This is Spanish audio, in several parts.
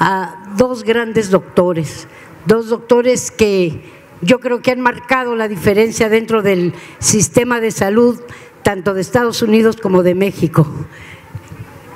a dos grandes doctores, dos doctores que yo creo que han marcado la diferencia dentro del sistema de salud tanto de Estados Unidos como de México.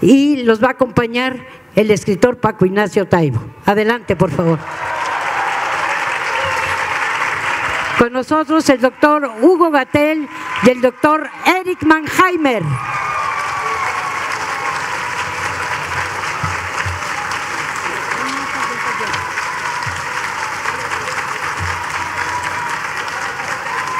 Y los va a acompañar el escritor Paco Ignacio Taibo. Adelante, por favor. Con nosotros el doctor Hugo Gatel y el doctor Eric Mannheimer.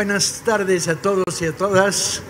Buenas tardes a todos y a todas.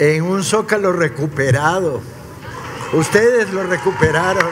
En un zócalo recuperado. Ustedes lo recuperaron.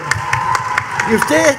Y usted.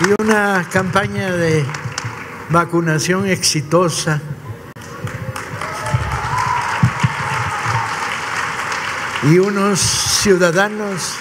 Y una campaña de vacunación exitosa. Y unos ciudadanos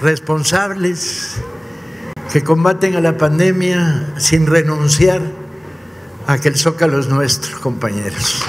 responsables que combaten a la pandemia sin renunciar a que el zócalo es nuestro, compañeros.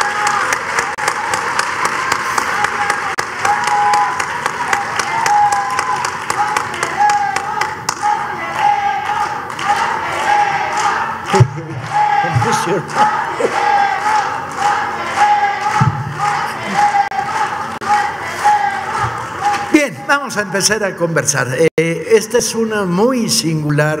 Empezar a conversar. Eh, esta es una muy singular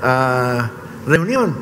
ah, reunión.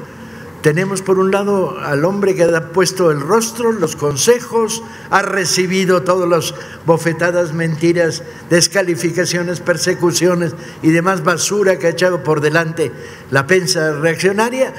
Tenemos por un lado al hombre que ha puesto el rostro, los consejos, ha recibido todas las bofetadas, mentiras, descalificaciones, persecuciones y demás basura que ha echado por delante la prensa reaccionaria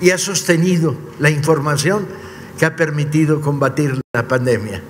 y ha sostenido la información que ha permitido combatir la pandemia.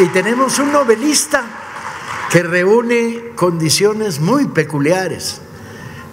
Y tenemos un novelista que reúne condiciones muy peculiares.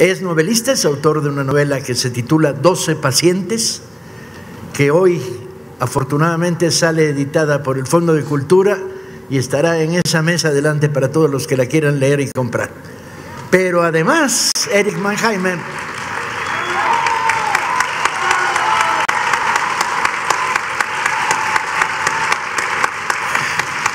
Es novelista, es autor de una novela que se titula Doce pacientes, que hoy afortunadamente sale editada por el Fondo de Cultura y estará en esa mesa adelante para todos los que la quieran leer y comprar. Pero además, Eric Mannheimer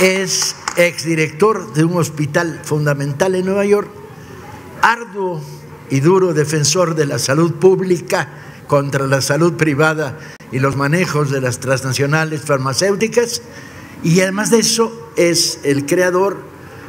es exdirector de un hospital fundamental en Nueva York, arduo y duro defensor de la salud pública contra la salud privada y los manejos de las transnacionales farmacéuticas, y además de eso es el creador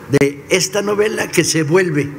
de esta novela que se vuelve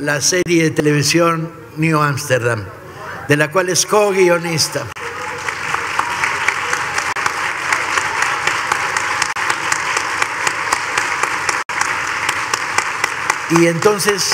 la serie de televisión New Amsterdam, de la cual es co-guionista. Y entonces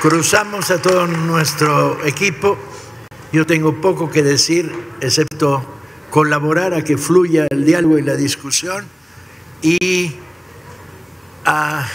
cruzamos a todo nuestro equipo. Yo tengo poco que decir, excepto colaborar a que fluya el diálogo y la discusión y a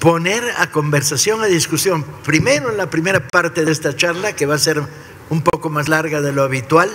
poner a conversación, a discusión, primero en la primera parte de esta charla, que va a ser un poco más larga de lo habitual,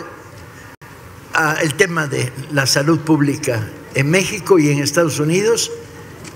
el tema de la salud pública en México y en Estados Unidos,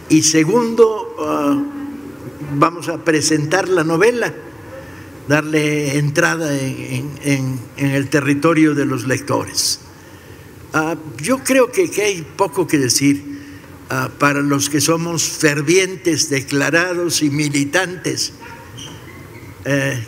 y segundo, ah, vamos a presentar la novela, darle entrada en, el territorio de los lectores. Ah, yo creo que, hay poco que decir ah, para los que somos fervientes, declarados y militantes eh,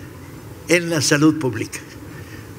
en la salud pública.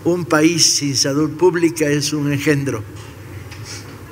Un país sin salud pública es un engendro,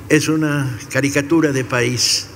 es una caricatura de país.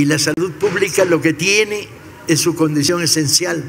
Y la salud pública lo que tiene es su condición esencial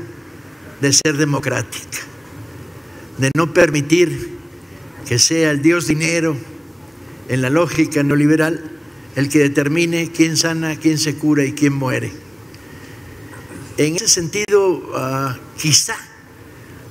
de ser democrática. de no permitir que sea el Dios dinero, en la lógica neoliberal, el que determine quién sana, quién se cura y quién muere. En ese sentido, ah, quizá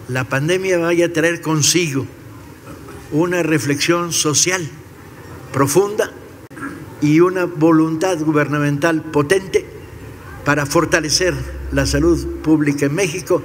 la pandemia vaya a traer consigo una reflexión social profunda y una voluntad gubernamental potente para fortalecer la salud pública en México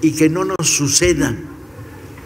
y que no nos suceda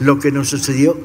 lo que nos sucedió,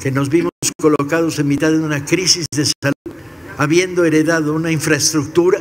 que nos vimos colocados en mitad de una crisis de salud, habiendo heredado una infraestructura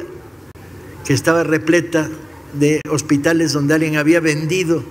que estaba repleta de hospitales donde alguien había vendido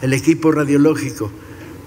el equipo radiológico,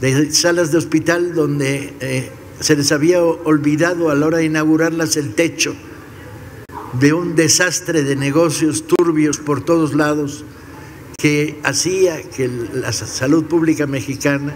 de salas de hospital donde eh, se les había olvidado a la hora de inaugurarlas el techo, de un desastre de negocios turbios por todos lados que hacía que la salud pública mexicana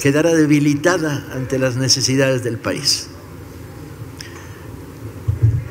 quedara debilitada ante las necesidades del país.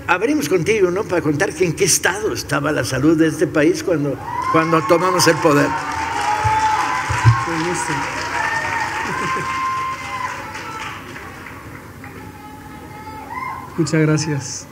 Abrimos contigo, ¿no? Para contar que en qué estado estaba la salud de este país cuando, cuando tomamos el poder. Muchas gracias.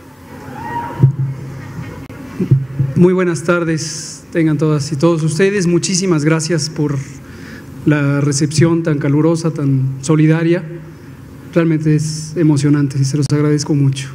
Muy buenas tardes, tengan todas y todos ustedes. Muchísimas gracias por la recepción tan calurosa, tan solidaria. Realmente es emocionante y se los agradezco mucho.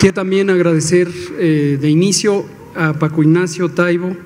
Quiero también agradecer eh, de inicio a Paco Ignacio Taibo,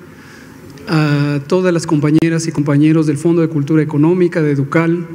a todas las compañeras y compañeros del Fondo de Cultura Económica, de Educal,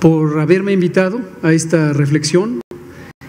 por haberme invitado a esta reflexión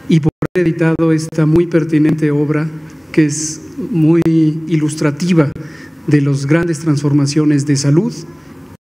y por haber editado esta muy pertinente obra que es muy ilustrativa de las grandes transformaciones de salud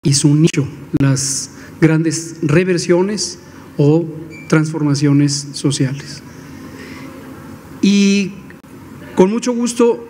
y su nicho, las grandes reversiones o transformaciones sociales. Y con mucho gusto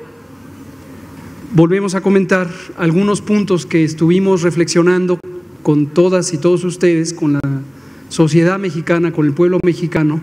volvemos a comentar algunos puntos que estuvimos reflexionando con todas y todos ustedes, con la sociedad mexicana, con el pueblo mexicano,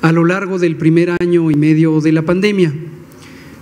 a lo largo del primer año y medio de la pandemia.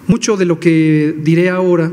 Mucho de lo que diré ahora,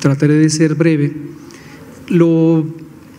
trataré de ser breve, lo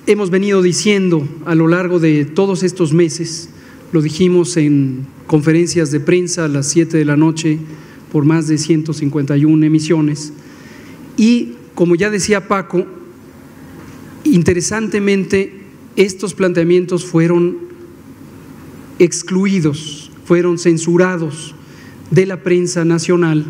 hemos venido diciendo a lo largo de todos estos meses, lo dijimos en conferencias de prensa a las 7 de la noche por más de 151 emisiones. Y como ya decía Paco, interesantemente estos planteamientos fueron excluidos, fueron censurados de la prensa nacional,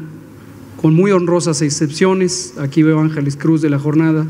con muy honrosas excepciones. Aquí veo Ángeles Cruz de la jornada.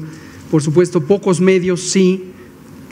Por supuesto, pocos medios sí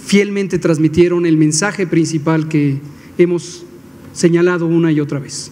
fielmente transmitieron el mensaje principal que hemos señalado una y otra vez.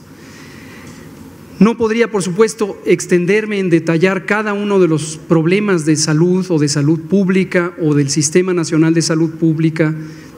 No podría, por supuesto, extenderme en detallar cada uno de los problemas de salud o de salud pública o del Sistema Nacional de Salud Pública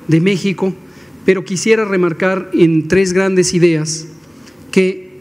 de México, pero quisiera remarcar en tres grandes ideas que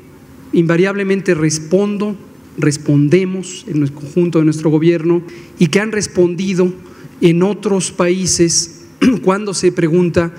invariablemente respondo, respondemos en el conjunto de nuestro gobierno y que han respondido en otros países cuando se pregunta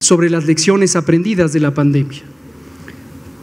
sobre las lecciones aprendidas de la pandemia.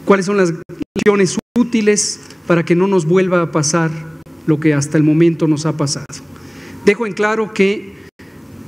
¿Cuáles son las lecciones útiles para que no nos vuelva a pasar lo que hasta el momento nos ha pasado? Dejo en claro que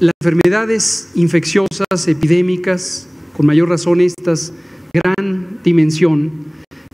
las enfermedades infecciosas, epidémicas, con mayor razón estas gran dimensión,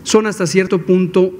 son hasta cierto punto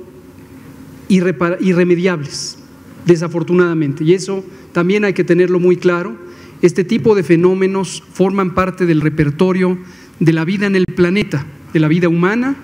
irremediables, desafortunadamente. Y eso también hay que tenerlo muy claro este tipo de fenómenos forman parte del repertorio de la vida en el planeta, de la vida humana,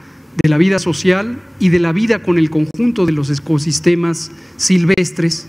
de la vida social y de la vida con el conjunto de los ecosistemas silvestres,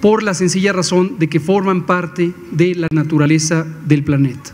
por la sencilla razón de que forman parte de la naturaleza del planeta.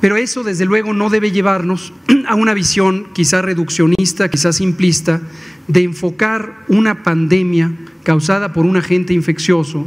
Pero eso, desde luego, no debe llevarnos a una visión quizá reduccionista, quizá simplista, de enfocar una pandemia causada por un agente infeccioso,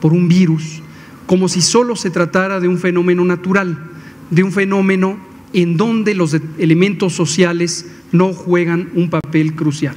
por un virus, como si solo se tratara de un fenómeno natural, de un fenómeno en donde los elementos sociales no juegan un papel crucial.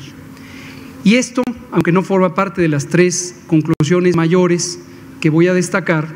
Y esto, aunque no forma parte de las tres conclusiones mayores que voy a destacar,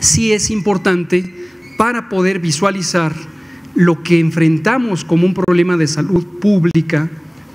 sí es importante para poder visualizar lo que enfrentamos como un problema de salud pública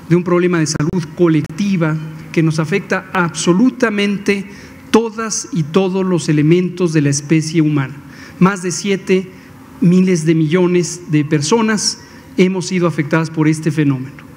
de un problema de salud colectiva que nos afecta absolutamente todas y todos los elementos de la especie humana. Más de siete miles de millones de personas hemos sido afectadas por este fenómeno.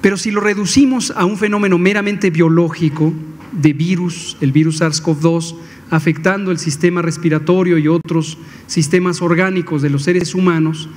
Pero si lo reducimos a un fenómeno meramente biológico de virus, el virus SARS-CoV-2, afectando el sistema respiratorio y otros sistemas orgánicos de los seres humanos,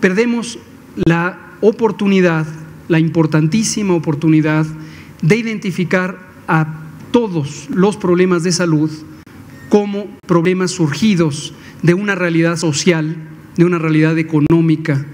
perdemos la oportunidad, la importantísima oportunidad de identificar a todos los problemas de salud como problemas surgidos de una realidad social, de una realidad económica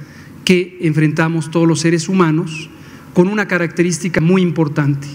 que enfrentamos todos los seres humanos, con una característica muy importante.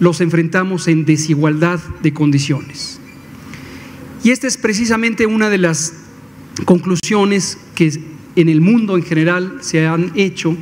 Los enfrentamos en desigualdad de condiciones. Y esta es precisamente una de las conclusiones que en el mundo en general se han hecho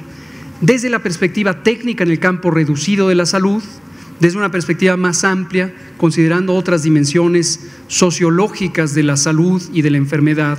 desde la perspectiva técnica en el campo reducido de la salud, desde una perspectiva más amplia, considerando otras dimensiones sociológicas de la salud y de la enfermedad,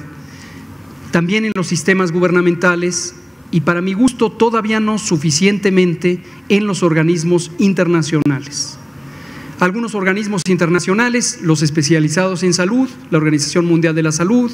también en los sistemas gubernamentales y para mi gusto todavía no suficientemente en los organismos internacionales. Algunos organismos internacionales, los especializados en salud, la Organización Mundial de la Salud,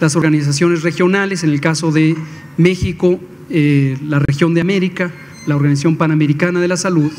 las organizaciones regionales, en el caso de México, eh, la región de América, la Organización Panamericana de la Salud,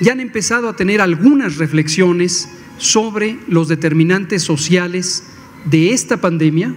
ya han empezado a tener algunas reflexiones sobre los determinantes sociales de esta pandemia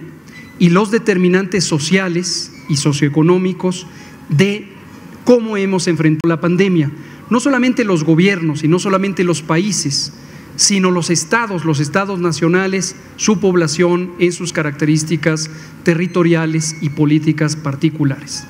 y los determinantes sociales y socioeconómicos de cómo hemos enfrentado la pandemia. No solamente los gobiernos y no solamente los países, sino los estados, los estados nacionales, su población en sus características territoriales y políticas particulares.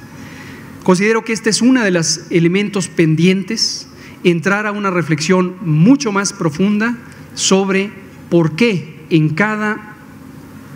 Considero que este es uno de los elementos pendientes entrar a una reflexión mucho más profunda sobre por qué en cada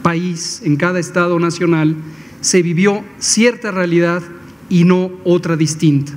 país, en cada Estado nacional, se vivió cierta realidad y no otra distinta.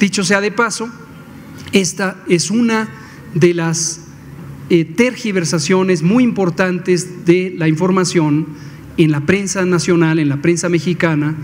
Dicho sea de paso, esta es una de las eh, tergiversaciones muy importantes de la información en la prensa nacional, en la prensa mexicana,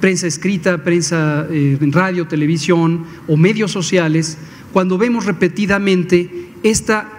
prensa escrita, prensa eh, en radio, televisión o medios sociales, cuando vemos repetidamente esta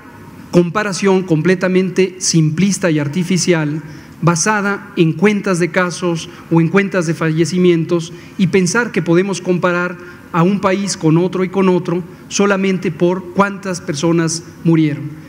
comparación completamente simplista y artificial basada en cuentas de casos o en cuentas de fallecimientos y pensar que podemos comparar a un país con otro y con otro solamente por cuántas personas murieron.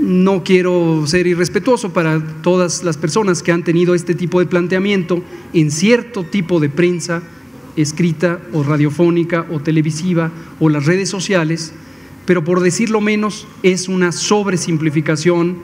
No quiero ser irrespetuoso para todas las personas que han tenido este tipo de planteamiento en cierto tipo de prensa escrita o radiofónica o televisiva o las redes sociales, pero por decirlo menos es una sobresimplificación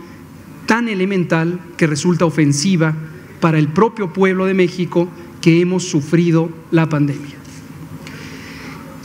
tan elemental que resulta ofensiva para el propio pueblo de México que hemos sufrido la pandemia.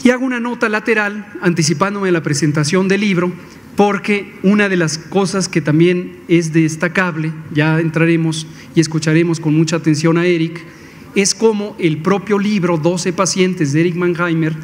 Y hago una nota lateral, anticipándome a la presentación del libro, porque una de las cosas que también es destacable, ya entraremos y escucharemos con mucha atención a Eric, es cómo el propio libro 12 pacientes de Eric Mannheimer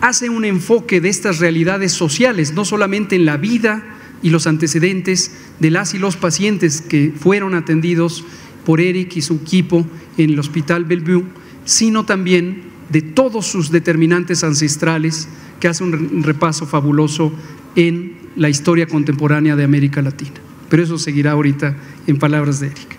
hace un enfoque de estas realidades sociales, no solamente en la vida y los antecedentes de las y los pacientes que fueron atendidos por Eric y su equipo en el Hospital Bellevue, sino también de todos sus determinantes ancestrales, que hace un repaso fabuloso en la historia contemporánea de América Latina. Pero eso seguirá ahorita en palabras de Eric.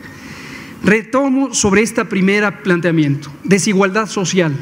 Retomo sobre este primer planteamiento, desigualdad social.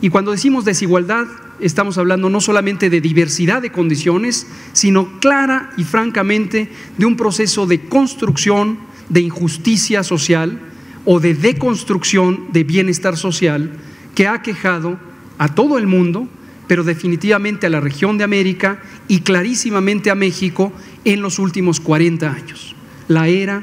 Y cuando decimos desigualdad, estamos hablando no solamente de diversidad de condiciones, sino clara y francamente de un proceso de construcción de injusticia social o de deconstrucción de bienestar social que ha quejado a todo el mundo pero definitivamente a la región de América y clarísimamente a México en los últimos 40 años, la era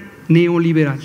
neoliberal.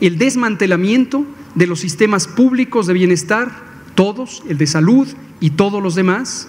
El desmantelamiento de los sistemas públicos de bienestar, todos, el de salud y todos los demás,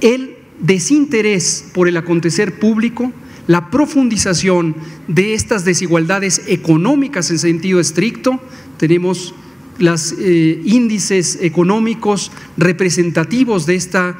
el desinterés por el acontecer público, la profundización de estas desigualdades económicas en sentido estricto, tenemos los eh, índices económicos representativos de esta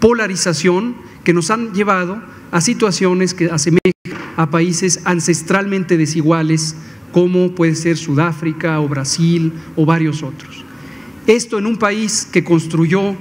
polarización que nos han llevado a situaciones que asemejan a países ancestralmente desiguales como puede ser Sudáfrica o Brasil o varios otros. Esto en un país que construyó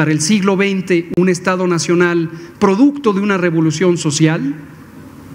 para el siglo XX un Estado nacional producto de una revolución social,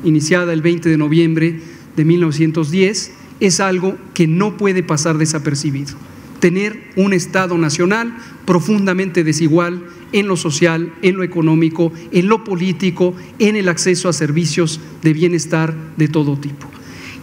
iniciada el 20 de noviembre de 1910, es algo que no puede pasar desapercibido. Tener un Estado nacional profundamente desigual en lo social, en lo económico, en lo político, en el acceso a servicios de bienestar de todo tipo.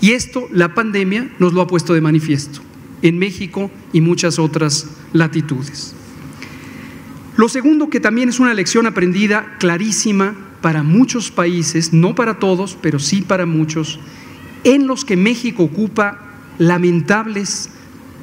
Y esto la pandemia nos lo ha puesto de manifiesto en México y muchas otras latitudes. Lo segundo que también es una lección aprendida clarísima para muchos países, no para todos, pero sí para muchos, en los que México ocupa lamentables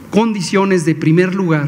condiciones de primer lugar,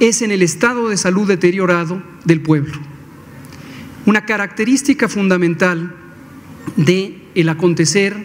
es en el estado de salud deteriorado del pueblo. Una característica fundamental de el acontecer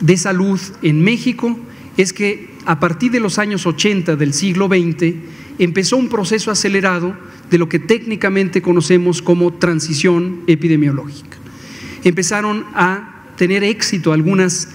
de salud en México es que a partir de los años 80 del siglo XX empezó un proceso acelerado de lo que técnicamente conocemos como transición epidemiológica. Empezaron a tener éxito algunas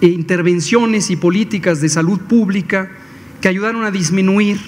intervenciones y políticas de salud pública que ayudaron a disminuir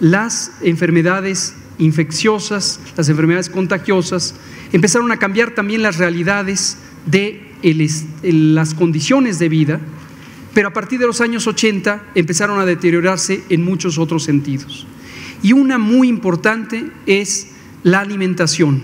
las enfermedades infecciosas, las enfermedades contagiosas, empezaron a cambiar también las realidades de las condiciones de vida, pero a partir de los años 80 empezaron a deteriorarse en muchos otros sentidos. Y una muy importante es la alimentación,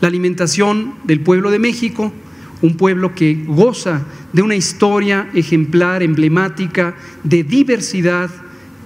la alimentación del pueblo de México, un pueblo que goza de una historia ejemplar, emblemática, de diversidad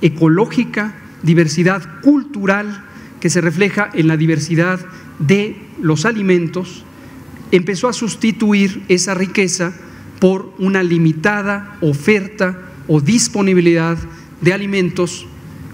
ecológica, diversidad cultural, que se refleja en la diversidad de los alimentos, empezó a sustituir esa riqueza por una limitada oferta o disponibilidad de alimentos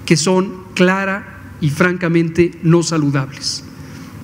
que son clara y francamente no saludables.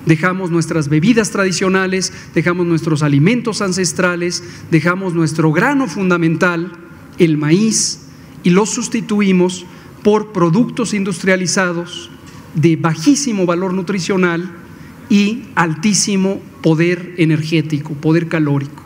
Dejamos nuestras bebidas tradicionales, dejamos nuestros alimentos ancestrales, dejamos nuestro grano fundamental, el maíz, y lo sustituimos por productos industrializados de bajísimo valor nutricional y altísimo poder energético, poder calórico.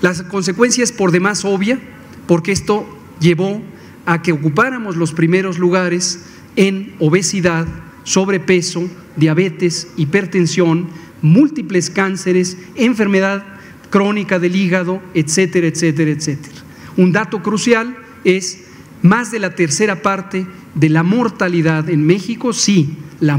La consecuencia es por demás obvia, porque esto llevó a que ocupáramos los primeros lugares en obesidad, sobrepeso, diabetes, hipertensión, múltiples cánceres, enfermedad crónica del hígado, etcétera, etcétera, etcétera. Un dato crucial es más de la tercera parte de la mortalidad en México, sí, la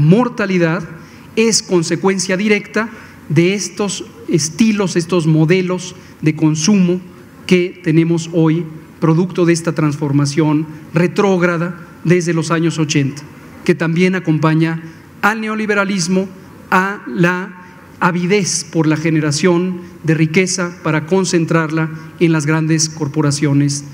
mortalidad es consecuencia directa de estos estilos, estos modelos de consumo que tenemos hoy, producto de esta transformación retrógrada desde los años 80, que también acompaña al neoliberalismo, a la avidez por la generación de riqueza para concentrarla en las grandes corporaciones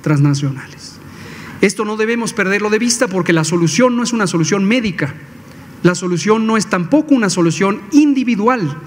transnacionales. Esto no debemos perderlo de vista porque la solución no es una solución médica, la solución no es tampoco una solución individual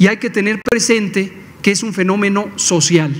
y hay que tener presente que es un fenómeno social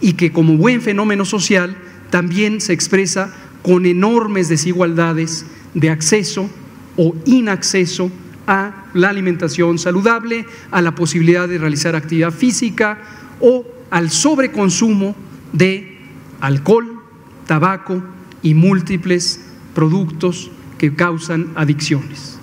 y que como buen fenómeno social también se expresa con enormes desigualdades de acceso o inacceso a la alimentación saludable, a la posibilidad de realizar actividad física o al sobreconsumo de alcohol, tabaco y múltiples productos que causan adicciones.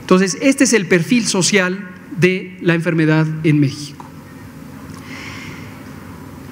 Entonces, este es el perfil social de la enfermedad en México.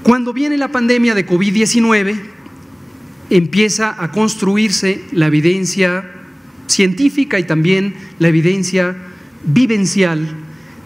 Cuando viene la pandemia de COVID-19, empieza a construirse la evidencia científica y también la evidencia vivencial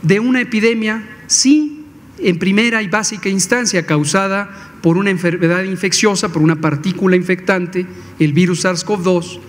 de una epidemia, sí, en primera y básica instancia causada por una enfermedad infecciosa, por una partícula infectante, el virus SARS-CoV-2,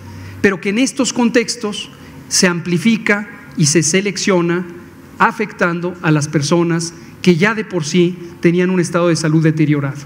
pero que en estos contextos se amplifica y se selecciona afectando a las personas que ya de por sí tenían un estado de salud deteriorado.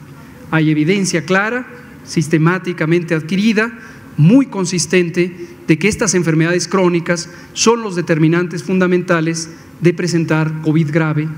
Hay evidencia clara, sistemáticamente adquirida, muy consistente de que estas enfermedades crónicas son los determinantes fundamentales de presentar COVID grave,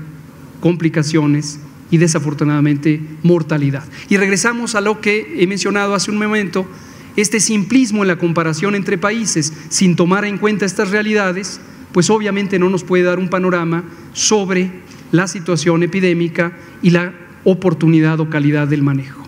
complicaciones y desafortunadamente mortalidad. Y regresamos a lo que he mencionado hace un momento, este simplismo en la comparación entre países sin tomar en cuenta estas realidades, pues obviamente no nos puede dar un panorama sobre la situación epidémica y la oportunidad o calidad del manejo.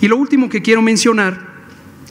Y lo último que quiero mencionar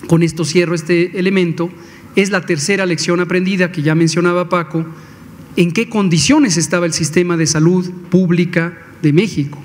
con esto cierro este elemento, es la tercera lección aprendida que ya mencionaba Paco, en qué condiciones estaba el sistema de salud pública de México.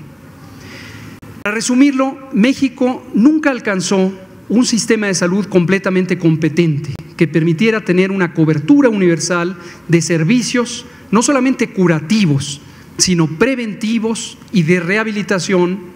Para resumirlo, México nunca alcanzó un sistema de salud completamente competente que permitiera tener una cobertura universal de servicios no solamente curativos, sino preventivos y de rehabilitación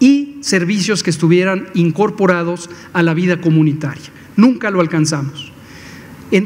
y servicios que estuvieran incorporados a la vida comunitaria. Nunca lo alcanzamos.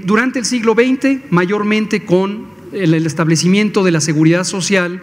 durante el siglo XX, mayormente con el, establecimiento de la seguridad social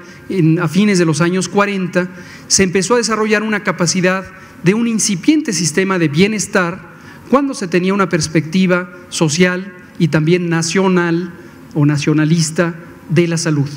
a fines de los años 40, se empezó a desarrollar una capacidad de un incipiente sistema de bienestar cuando se tenía una perspectiva social y también nacional o nacionalista de la salud.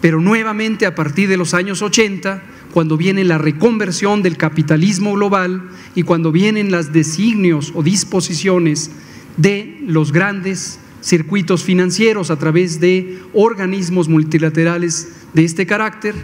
Pero nuevamente a partir de los años 80, cuando viene la reconversión del capitalismo global y cuando vienen las designios o disposiciones de los grandes circuitos financieros a través de organismos multilaterales de este carácter,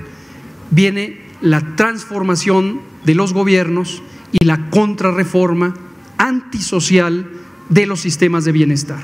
viene la transformación de los gobiernos y la contrarreforma antisocial de los sistemas de bienestar.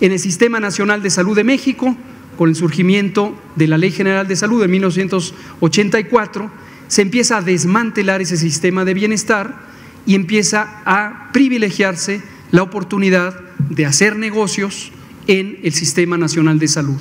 En el Sistema Nacional de Salud de México, con el surgimiento de la Ley General de Salud de 1984, se empieza a desmantelar ese sistema de bienestar y empieza a privilegiarse la oportunidad de hacer negocios en el Sistema Nacional de Salud,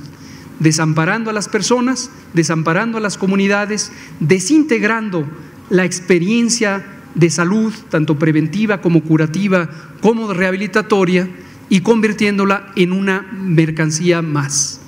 desamparando a las personas, desamparando a las comunidades, desintegrando la experiencia de salud, tanto preventiva como curativa, como rehabilitatoria, y convirtiéndola en una mercancía más.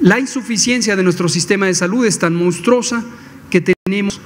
La insuficiencia de nuestro sistema de salud es tan monstruosa que tenemos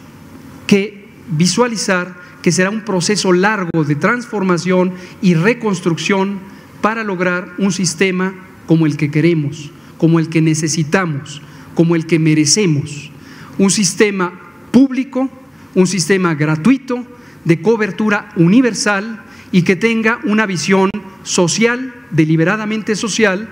que visualizar que será un proceso largo de transformación y reconstrucción para lograr un sistema como el que queremos, como el que necesitamos, como el que merecemos. Un sistema público, un sistema gratuito, de cobertura universal y que tenga una visión social, deliberadamente social,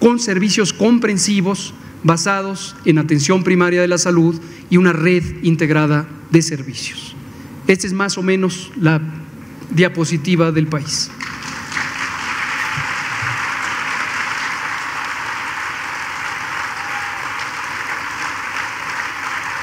con servicios comprensivos basados en atención primaria de la salud y una red integrada de servicios. Esta es más o menos la diapositiva del país.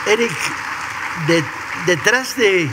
Eric, detrás de,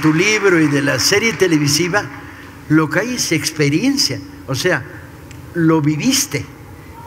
tu libro y de la serie televisiva, lo que hay es experiencia, o sea, lo viviste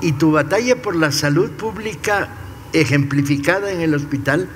y tu batalla por la salud pública ejemplificada en el hospital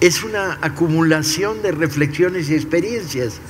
es una acumulación de reflexiones y experiencias.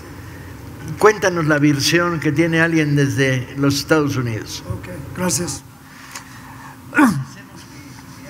Cuéntanos la versión que tiene alguien desde los Estados Unidos. Ok, gracias.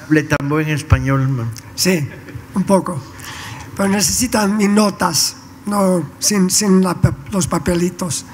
Hable tan buen español. Sí, un poco. Pero necesitan mis notas, no sin, sin los papelitos.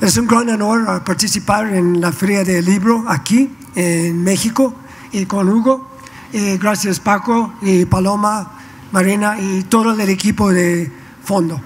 Es un gran honor participar en la Feria del Libro aquí en México y con Hugo. Y gracias Paco y Paloma, Marina y todo el equipo de fondo.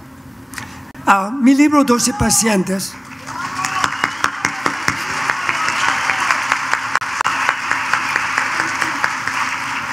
Mi libro 12 pacientes.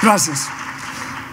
Gracias.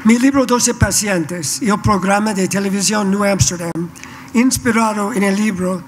Mi libro 12 pacientes y el programa de televisión New Amsterdam, inspirado en el libro,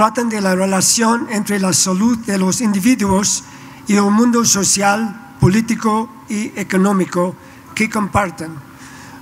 tratan de la relación entre la salud de los individuos y un mundo social, político y económico que comparten.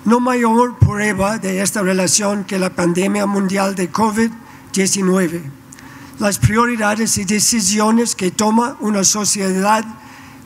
No mayor prueba de esta relación que la pandemia mundial de COVID-19. Las prioridades y decisiones que toma una sociedad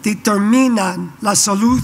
determinan la salud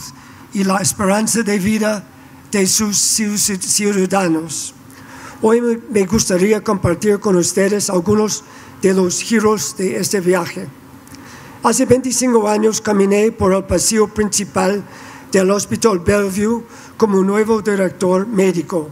y la esperanza de vida de sus ciudadanos. Hoy me gustaría compartir con ustedes algunos de los giros de este viaje. Hace 25 años caminé por el pasillo principal del Hospital Bellevue como nuevo director médico.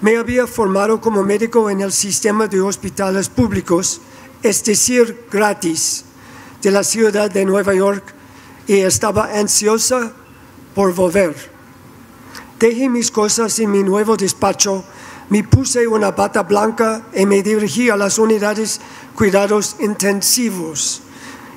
Me había formado como médico en el sistema de hospitales públicos, es decir, gratis, de la ciudad de Nueva York y estaba ansiosa por volver. Dejé mis cosas en mi nuevo despacho, me puse una bata blanca y me dirigí a las unidades cuidados intensivos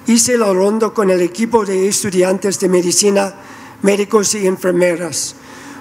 Hice la ronda con el equipo de estudiantes de medicina, médicos y enfermeras.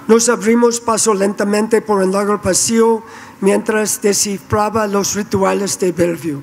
Nos abrimos paso lentamente por el largo pasillo mientras descifraba los rituales de Bellevue.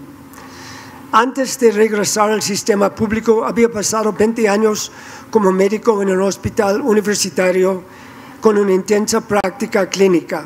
Antes de regresar al sistema público, había pasado 20 años como médico en un hospital universitario con una intensa práctica clínica.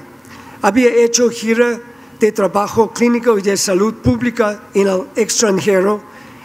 Había hecho gira de trabajo clínico y de salud pública en el extranjero,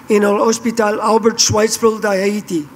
en el Hospital Albert Schweitzer de Haití,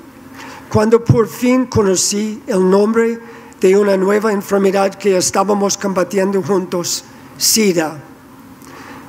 cuando por fin conocí el nombre de una nueva enfermedad que estábamos combatiendo juntos, SIDA.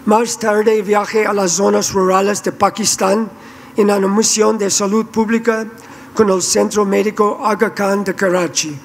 Más tarde viajé a las zonas rurales de Pakistán en una misión de salud pública con el Centro Médico Aga Khan de Karachi.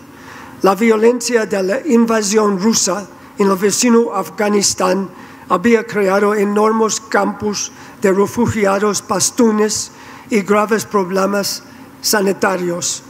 La violencia de la invasión rusa en el vecino Afganistán había creado enormes campos de refugiados pastunes y graves problemas sanitarios.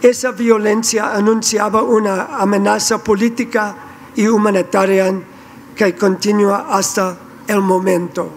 Esa violencia anunciaba una amenaza política y humanitaria que continúa hasta el momento.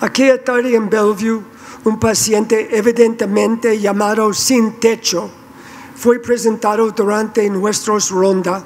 Aquella tarde en Bellevue, un paciente evidentemente llamado sin techo fue presentado durante nuestros ronda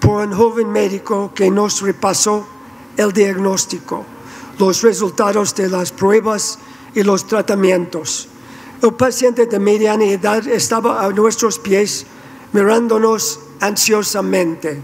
por un joven médico que nos repasó el diagnóstico, los resultados de las pruebas y los tratamientos. El paciente de mediana edad estaba a nuestros pies mirándonos ansiosamente.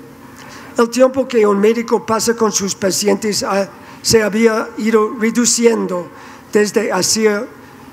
El tiempo que un médico pasa con sus pacientes ah, se había ido reduciendo desde hacía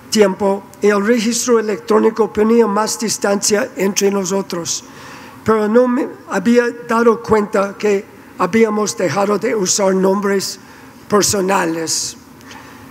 tiempo y el registro electrónico ponía más distancia entre nosotros. Pero no me había dado cuenta que habíamos dejado de usar nombres personales.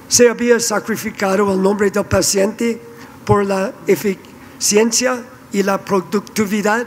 Se había sacrificado el nombre del paciente por la eficiencia y la productividad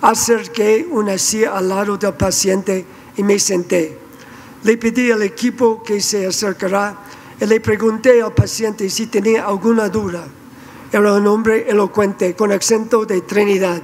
acerqué una silla al lado del paciente y me senté. Le pedí al equipo que se acercara y le pregunté al paciente si tenía alguna duda. Era un hombre elocuente con acento de Trinidad.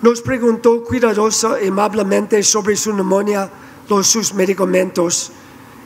Nos preguntó cuidadosa y amablemente sobre su neumonía, los, sus medicamentos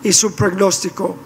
y su pronóstico.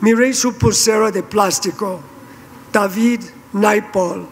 Miré su pulsera de plástico. David Naipaul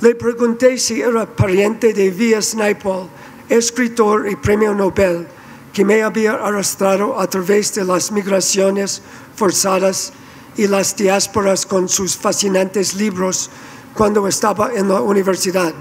le pregunté si era pariente de V.S. Naipaul, escritor y premio Nobel, que me había arrastrado a través de las migraciones forzadas y las diásporas con sus fascinantes libros cuando estaba en la universidad.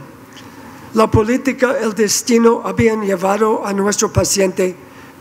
La política, el destino habían llevado a nuestro paciente,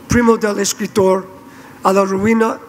primo del escritor, a la ruina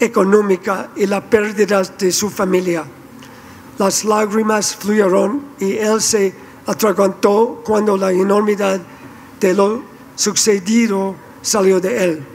económica y la pérdida de su familia. Las lágrimas fluyeron y él se atragantó cuando la enormidad de lo sucedido salió de él.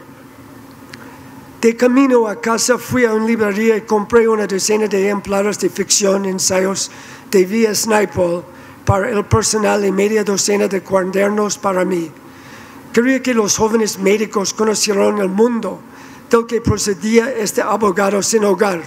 De camino a casa fui a una librería y compré una docena de ejemplares de ficción, ensayos de V.S. Naipaul para el personal y media docena de cuadernos para mí. Quería que los jóvenes médicos conocieran el mundo del que procedía este abogado sin hogar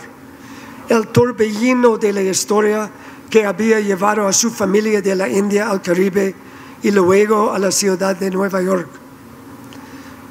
el torbellino de la historia que había llevado a su familia de la India al Caribe y luego a la ciudad de Nueva York.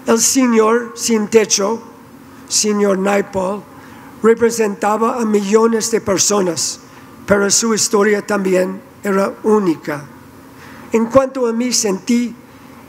El señor sin techo, señor Naipaul, representaba a millones de personas, pero su historia también era única. En cuanto a mí, sentí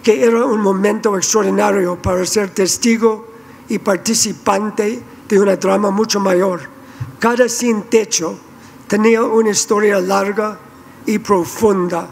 que era un momento extraordinario para ser testigo y participante de una drama mucho mayor cada sin techo tenía una historia larga y profunda,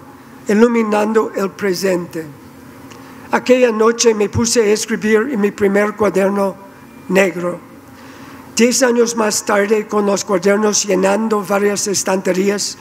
iluminando el presente. Aquella noche me puse a escribir en mi primer cuaderno negro. Diez años más tarde, con los cuadernos llenando varias estanterías,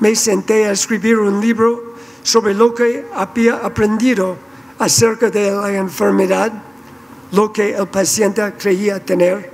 me senté a escribir un libro sobre lo que había aprendido acerca de la enfermedad, lo que el paciente creía tener,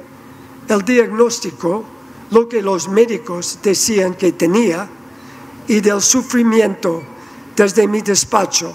el diagnóstico, lo que los médicos decían que tenía y del sufrimiento desde mi despacho.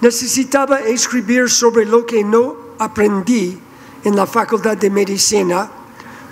Necesitaba escribir sobre lo que no aprendí en la Facultad de Medicina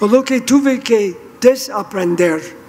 o lo que tuve que desaprender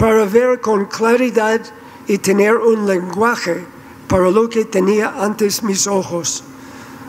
para ver con claridad y tener un lenguaje para lo que tenía antes mis ojos,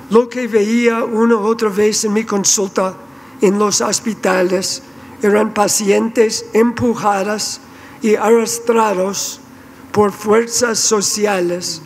lo que veía una otra vez en mi consulta en los hospitales eran pacientes empujadas y arrastrados por fuerzas sociales,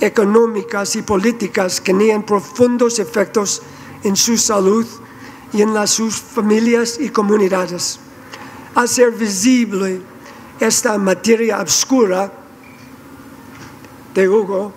económicas y políticas que tenían profundos efectos en su salud y en las, sus familias y comunidades. Hacer visible esta materia oscura de Hugo,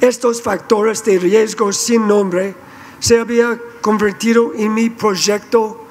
estos factores de riesgo sin nombre, se había convertido en mi proyecto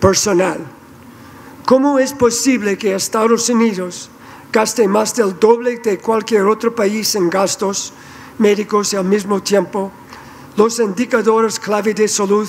personal. ¿Cómo es posible que Estados Unidos gaste más del doble de cualquier otro país en gastos médicos y al mismo tiempo los indicadores clave de salud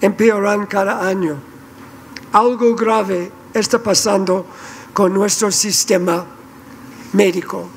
empeoran cada año? Algo grave está pasando con nuestro sistema médico.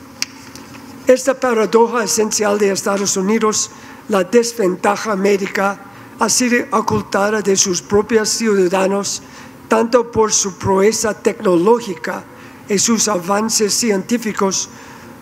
Esta paradoja esencial de Estados Unidos, la desventaja médica, ha sido ocultada de sus propios ciudadanos, tanto por su proeza tecnológica y sus avances científicos,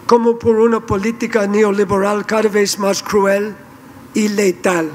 como por una política neoliberal cada vez más cruel y letal.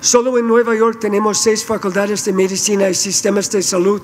Solo en Nueva York tenemos seis facultades de medicina y sistemas de salud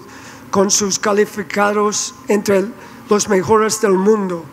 con sus calificados entre los mejores del mundo.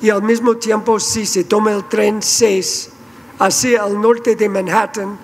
Y al mismo tiempo, si se toma el tren 6 hacia el norte de Manhattan,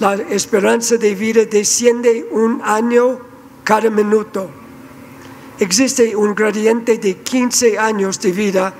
la esperanza de vida desciende un año cada minuto. Existe un gradiente de 15 años de vida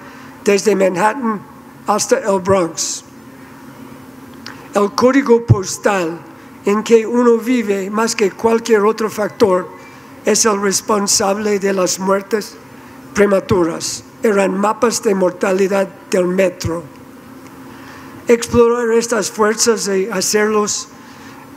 desde Manhattan hasta el Bronx. El código postal en que uno vive más que cualquier otro factor es el responsable de las muertes prematuras. Eran mapas de mortalidad del metro. Explorar estas fuerzas y hacerlos,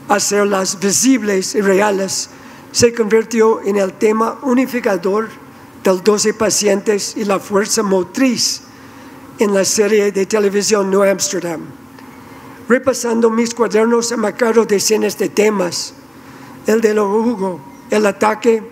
hacerlas visibles y reales se convirtió en el tema unificador del 12 pacientes y la fuerza motriz en la serie de televisión New Amsterdam. Repasando mis cuadernos he decenas de temas. El de Hugo, el ataque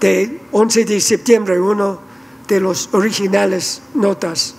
de 11 de septiembre, uno de los originales notas.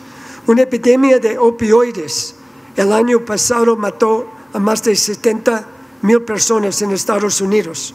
Una epidemia de opioides. El año pasado mató a más de 70 mil personas en Estados Unidos.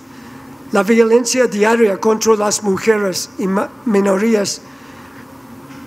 La violencia diaria contra las mujeres y minorías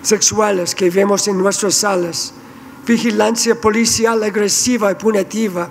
sexuales que vemos en nuestras salas. Vigilancia policial agresiva y punitiva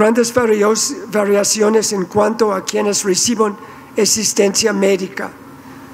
grandes variaciones en cuanto a quienes reciben asistencia médica,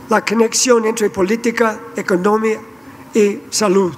la conexión entre política, economía y salud.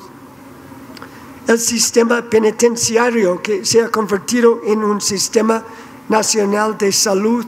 El sistema penitenciario que se ha convertido en un sistema nacional de salud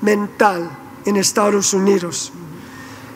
mental en Estados Unidos.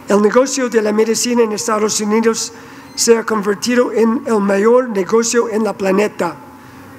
El negocio de la medicina en Estados Unidos se ha convertido en el mayor negocio en la planeta.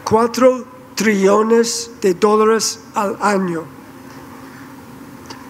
Cuatro trillones de dólares al año.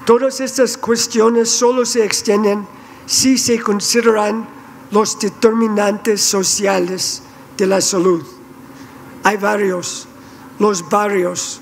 Todas estas cuestiones solo se extienden si se consideran los determinantes sociales de la salud. Hay varios, los barrios,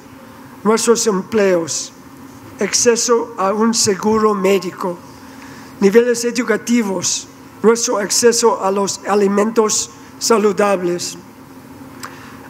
nuestros empleos, acceso a un seguro médico, niveles educativos, nuestro acceso a los alimentos saludables,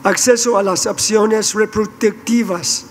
acceso a las opciones reproductivas,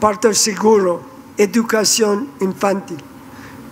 parto seguro, educación infantil,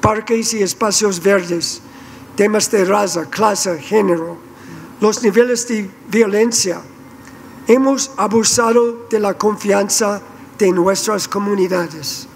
parques y espacios verdes, temas de raza, clase, género, los niveles de violencia. Hemos abusado de la confianza de nuestras comunidades.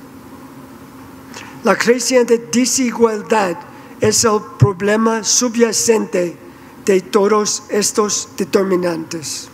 La creciente desigualdad es el problema subyacente de todos estos determinantes.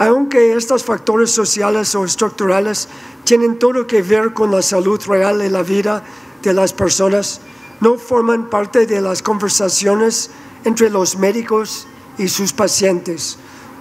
Aunque estos factores sociales o estructurales tienen todo que ver con la salud real de la vida de las personas, no forman parte de las conversaciones entre los médicos y sus pacientes.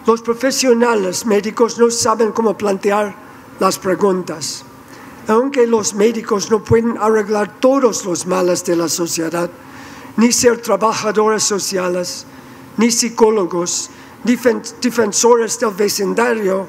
Los profesionales médicos no saben cómo plantear las preguntas. Aunque los médicos no pueden arreglar todos los males de la sociedad, ni ser trabajadores sociales, ni psicólogos, defensores del vecindario,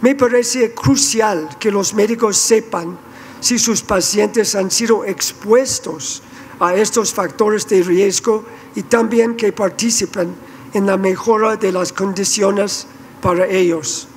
me parece crucial que los médicos sepan si sus pacientes han sido expuestos a estos factores de riesgo y también que participen en la mejora de las condiciones para ellos.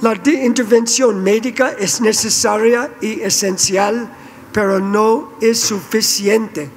La intervención médica es necesaria y esencial, pero no es suficiente.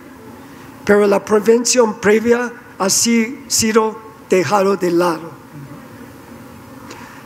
Pero la prevención previa ha sido dejado de lado.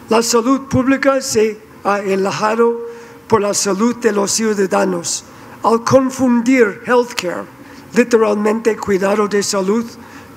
La salud pública se ha alejado por la salud de los ciudadanos al confundir healthcare, literalmente cuidado de salud,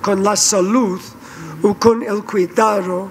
con la salud o con el cuidado,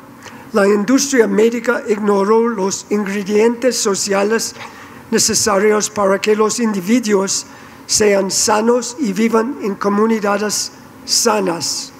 la industria médica ignoró los ingredientes sociales necesarios para que los individuos sean sanos y vivan en comunidades sanas.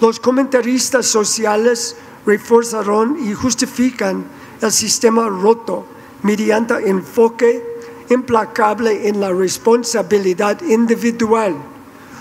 Los comentaristas sociales reforzaron y justifican el sistema roto mediante enfoque implacable en la responsabilidad individual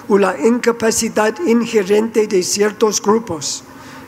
o la incapacidad inherente de ciertos grupos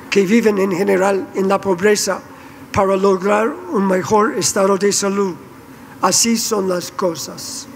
que viven en general en la pobreza para lograr un mejor estado de salud. Así son las cosas.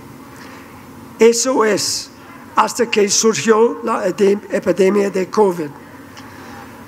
Eso es hasta que surgió la epidemia de COVID.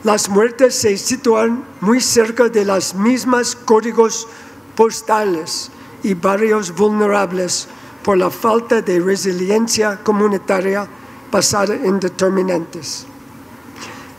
Las muertes se sitúan muy cerca de las mismas códigos postales y barrios vulnerables por la falta de resiliencia comunitaria basada en determinantes.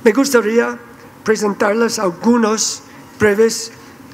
Me gustaría presentarles algunos breves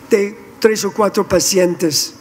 de tres o cuatro pacientes.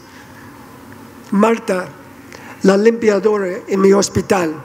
Marta, la limpiadora en mi hospital.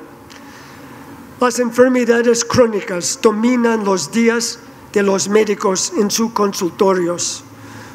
Las enfermedades crónicas dominan los días de los médicos en sus consultorios.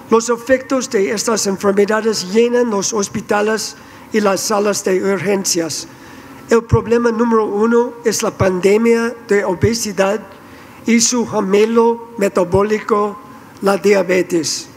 Los efectos de estas enfermedades llenan los hospitales y las salas de urgencias. El problema número uno es la pandemia de obesidad y su gemelo metabólico, la diabetes.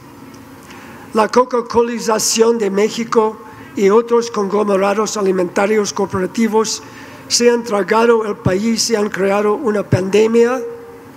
La Coca-Colización de México y otros conglomerados alimentarios cooperativos se han tragado el país y han creado una pandemia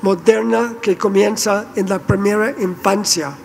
moderna que comienza en la primera infancia.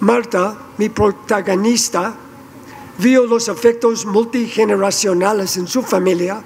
Marta, mi protagonista, vio los efectos multigeneracionales en su familia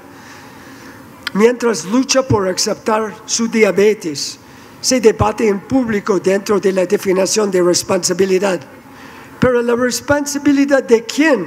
mientras lucha por aceptar su diabetes. Se debate en público dentro de la definición de responsabilidad. Pero la responsabilidad de quién?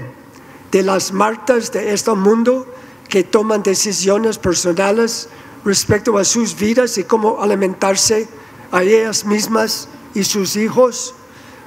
De las Martas de este mundo que toman decisiones personales respecto a sus vidas y cómo alimentarse a ellas mismas y sus hijos.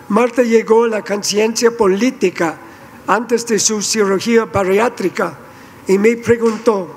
Marta llegó a la conciencia política antes de su cirugía bariátrica y me preguntó,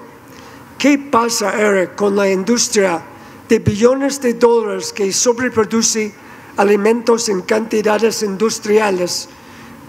¿qué pasa, Eric, con la industria de billones de dólares que sobreproduce alimentos en cantidades industriales,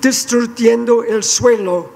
destruyendo el suelo,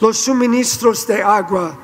los suministros de agua,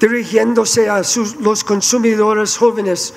dirigiéndose a los consumidores jóvenes,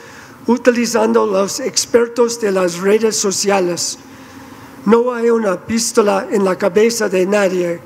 utilizando los expertos de las redes sociales? No hay una pistola en la cabeza de nadie,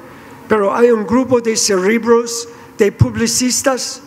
pero hay un grupo de cerebros de publicistas,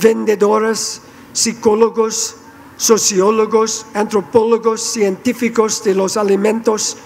vendedores, psicólogos, sociólogos, antropólogos, científicos de los alimentos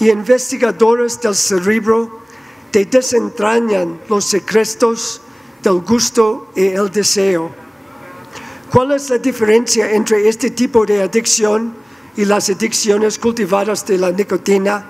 y investigadores del cerebro que desentrañan los secretos del gusto y el deseo. ¿Cuál es la diferencia entre este tipo de adicción y las adicciones cultivadas de la nicotina,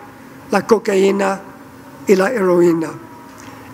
la cocaína y la heroína?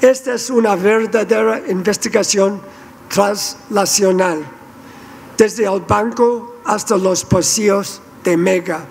Esta es una verdadera investigación translacional, desde el banco hasta los pasillos de Mega.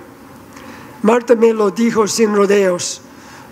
Marta me lo dijo sin rodeos.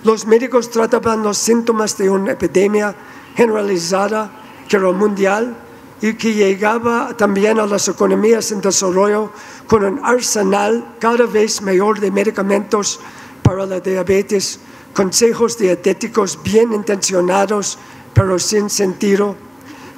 Los médicos trataban los síntomas de una epidemia generalizada que era mundial y que llegaba también a las economías en desarrollo con un arsenal cada vez mayor de medicamentos para la diabetes, consejos dietéticos bien intencionados pero sin sentido,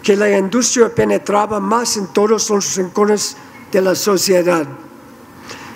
que la industria penetraba más en todos los rincones de la sociedad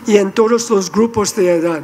y en todos los grupos de edad.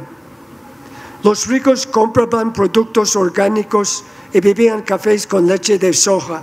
Los ricos compraban productos orgánicos y bebían cafés con leche de soja.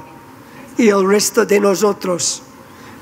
¿Y el resto de nosotros?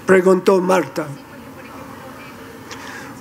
Preguntó Marta.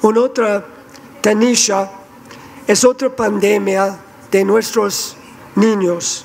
Una otra, Tanisha, es otra pandemia de nuestros niños.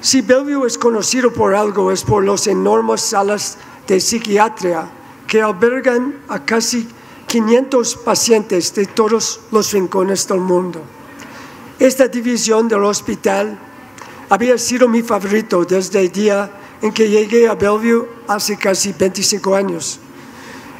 Si Bellevue es conocido por algo, es por las enormes salas de psiquiatría que albergan a casi 500 pacientes de todos los rincones del mundo. Esta división del hospital había sido mi favorito desde el día en que llegué a Bellevue hace casi 25 años.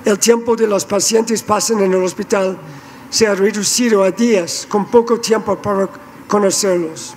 El tiempo de los pacientes pasan en el hospital se ha reducido a días con poco tiempo para conocerlos.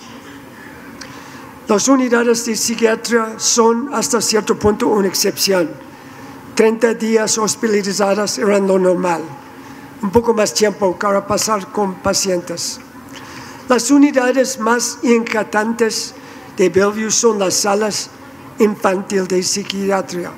Las unidades de psiquiatría son hasta cierto punto una excepción. 30 días hospitalizadas eran lo normal. Un poco más tiempo para pasar con pacientes. Las unidades más inquietantes de Bellevue son las salas infantil de psiquiatría,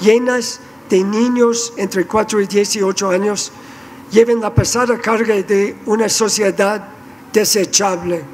llenas de niños entre 4 y 18 años, lleven la pesada carga de una sociedad desechable,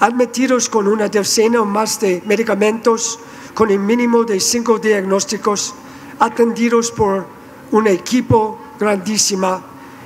admitidos con una decena o más de medicamentos, con el mínimo de cinco diagnósticos, atendidos por un equipo grandísima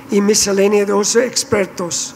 y miscelánea de expertos,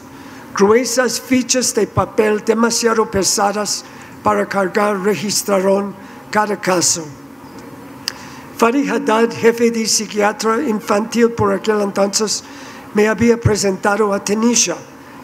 gruesas fichas de papel demasiado pesadas para cargar registraron cada caso. Fadi Haddad, jefe de psiquiatra infantil por aquel entonces, me había presentado a Tanisha,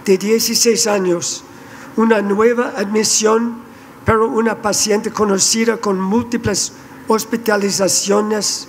de 16 años, una nueva admisión, pero una paciente conocida con múltiples hospitalizaciones.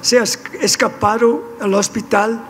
Se ha escapado al hospital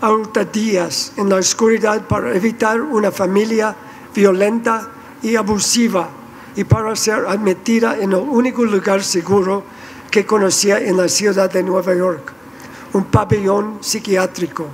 a días en la oscuridad para evitar una familia violenta y abusiva y para ser admitida en el único lugar seguro que conocía en la ciudad de Nueva York, un pabellón psiquiátrico.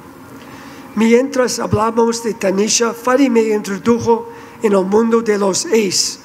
Mientras hablamos de Tanisha, Fadi me introdujo en el mundo de los ACE,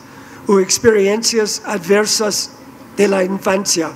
o experiencias adversas de la infancia,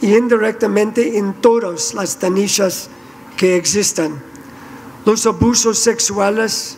y indirectamente en todas las Tanishas que existan. Los abusos sexuales,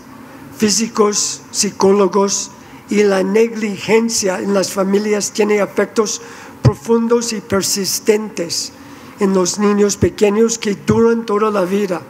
físicos, psicólogos, y la negligencia en las familias tiene efectos profundos y persistentes en los niños pequeños que duran toda la vida.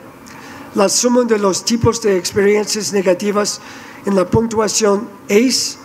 La suma de los tipos de experiencias negativas en la puntuación ACE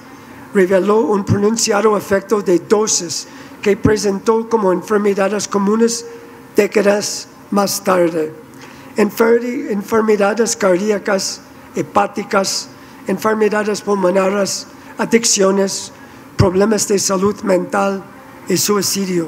reveló un pronunciado efecto de dosis que presentó como enfermedades comunes décadas más tarde. Enfermedades cardíacas, hepáticas, enfermedades pulmonares, adicciones, problemas de salud mental y suicidio.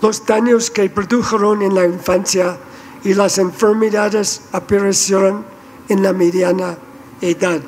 Los daños que produjeron en la infancia y las enfermedades aparecieron en la mediana edad.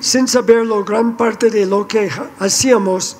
Sin saberlo, gran parte de lo que hacíamos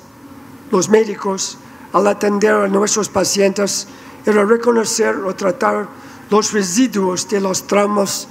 los médicos al atender a nuestros pacientes era reconocer o tratar los residuos de los traumas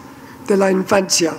de la infancia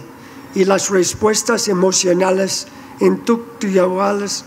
y las respuestas emocionales inductuales,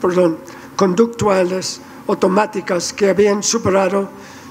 perdón, conductuales automáticas que habían superado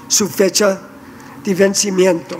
su fecha de vencimiento.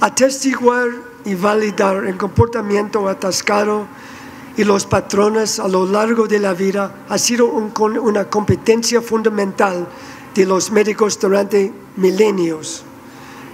Atestiguar y validar el comportamiento atascado y los patrones a lo largo de la vida ha sido una competencia fundamental de los médicos durante milenios.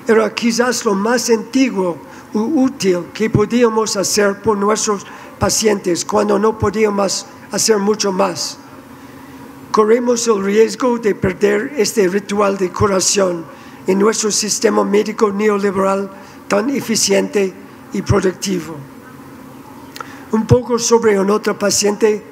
Era quizás lo más antiguo útil que podíamos hacer por nuestros pacientes cuando no podíamos hacer mucho más. Corremos el riesgo de perder este ritual de curación en nuestro sistema médico neoliberal tan eficiente y productivo. Un poco sobre otro paciente,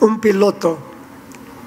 un piloto.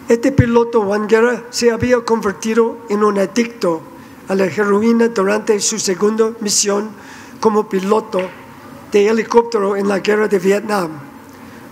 Este piloto, Juan Guerra, se había convertido en un adicto a la heroína durante su segunda misión como piloto de helicóptero en la guerra de Vietnam.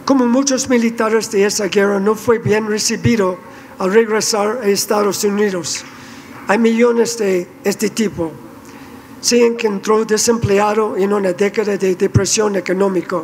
Como muchos militares de esa guerra, no fue bien recibido al regresar a Estados Unidos. Hay millones de este tipo. Se encontró desempleado en una década de depresión económica.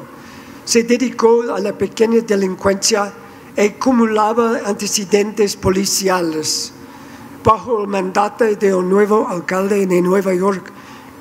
Se dedicó a la pequeña delincuencia y acumulaba antecedentes policiales bajo el mandato de un nuevo alcalde de Nueva York,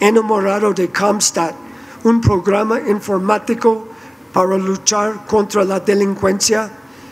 enamorado de Comstat, un programa informático para luchar contra la delincuencia,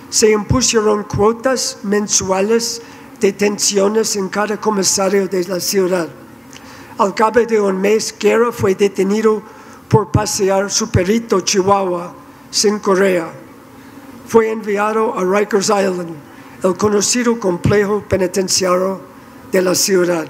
se impusieron cuotas mensuales de detenciones en cada comisario de la ciudad. Al cabo de un mes, Guerra fue detenido por pasear su perrito Chihuahua sin correa. Fue enviado a Rikers Island, el conocido complejo penitenciario de la ciudad.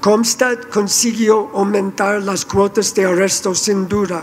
Comstad consiguió aumentar las cuotas de arresto sin duda.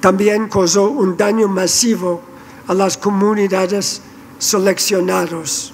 También causó un daño masivo a las comunidades seleccionadas.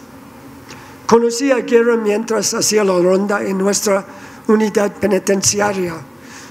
Conocí a Guerra mientras hacía la ronda en nuestra unidad penitenciaria.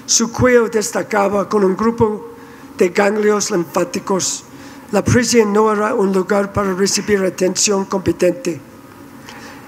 Su cuello destacaba con un grupo de ganglios linfáticos. La prisión no era un lugar para recibir atención competente.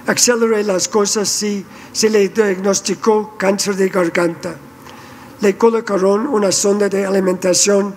Aceleré las cosas si se le diagnosticó cáncer de garganta. Le colocaron una sonda de alimentación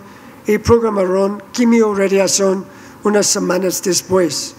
y programaron quimioradiación unas semanas después.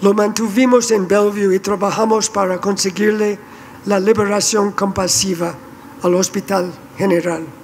Lo mantuvimos en Bellevue y trabajamos para conseguirle la liberación compasiva al Hospital General.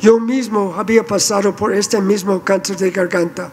Yo mismo había pasado por este mismo cáncer de garganta.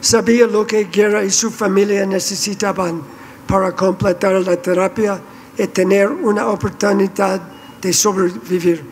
Sabía lo que Guerra y su familia necesitaban para completar la terapia y tener una oportunidad de sobrevivir.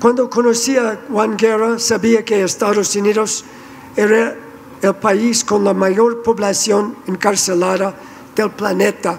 Cuando conocí a Juan Guerra, sabía que Estados Unidos era el país con la mayor población encarcelada del planeta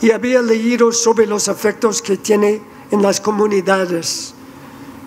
y había leído sobre los efectos que tiene en las comunidades,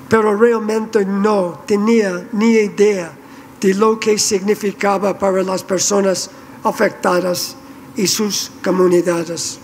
pero realmente no tenía ni idea de lo que significaba para las personas afectadas y sus comunidades.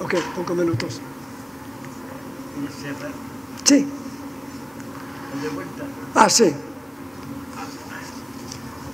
Ok, cinco minutos. Sí. Ah, sí.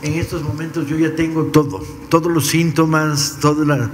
En estos momentos yo ya tengo todo, todos los síntomas, todas las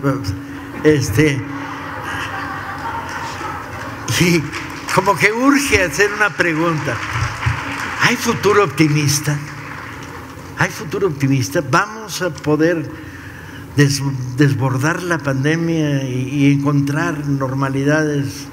este y como que urge hacer una pregunta. ¿Hay futuro optimista? ¿Hay futuro optimista? ¿Vamos a poder desbordar la pandemia y encontrar normalidades?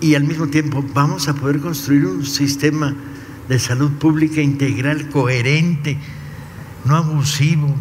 Y al mismo tiempo, ¿vamos a poder construir un sistema de salud pública integral, coherente, no abusivo?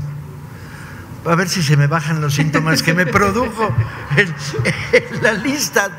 A ver si se me bajan los síntomas que me produjo en, la lista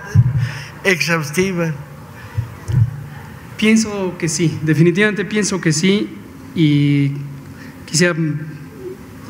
exhaustiva. Pienso que sí, definitivamente pienso que sí y quisiera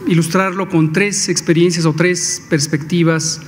ilustrarlo con tres experiencias o tres perspectivas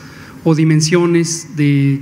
o dimensiones de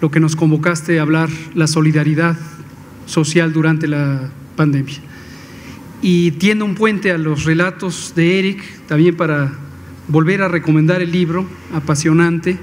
lo que nos convocaste a hablar, la solidaridad social durante la pandemia. Y tiendo un puente a los relatos de Eric, también para volver a recomendar el libro, apasionante,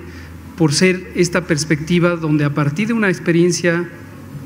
por ser esta perspectiva donde a partir de una experiencia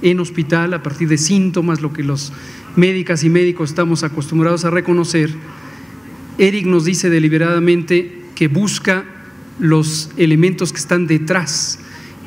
en hospital, a partir de síntomas, lo que los médicas y médicos estamos acostumbrados a reconocer, Eric nos dice deliberadamente que busca los elementos que están detrás.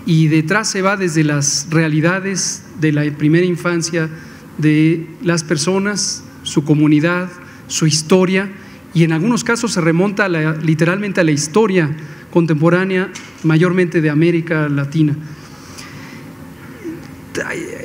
Y detrás se va desde las realidades de la primera infancia de las personas, su comunidad, su historia, y en algunos casos se remonta literalmente a la historia contemporánea, mayormente de América Latina.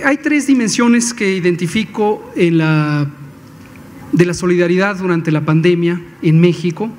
Hay, tres dimensiones que identifico de la solidaridad durante la pandemia en México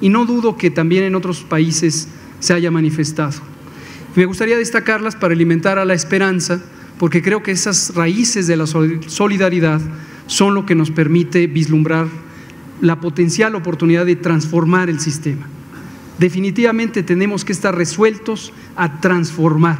y no dudo que también en otros países se haya manifestado. Me gustaría destacarlas para alimentar a la esperanza, porque creo que esas raíces de la solidaridad son lo que nos permite vislumbrar la potencial oportunidad de transformar el sistema. Definitivamente tenemos que estar resueltos a transformar,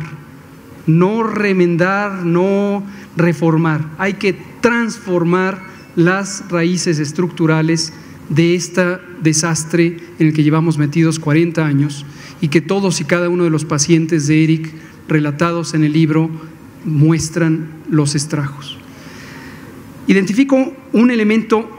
no remendar, no reformar. Hay que transformar las raíces estructurales de este desastre en el que llevamos metidos 40 años y que todos y cada uno de los pacientes de Eric relatados en el libro muestran los estragos. Identifico un elemento,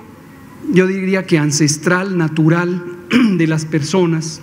yo diría que ancestral, natural de las personas,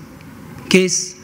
que es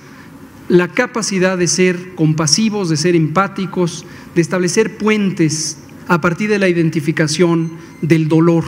la capacidad de ser compasivos, de ser empáticos, de establecer puentes a partir de la identificación del dolor,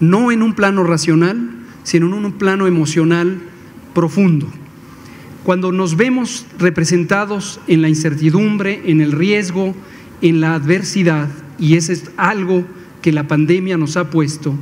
no en un plano racional, sino en un plano emocional profundo. Cuando nos vemos representados en la incertidumbre, en el riesgo, en la adversidad, y ese es algo que la pandemia nos ha puesto,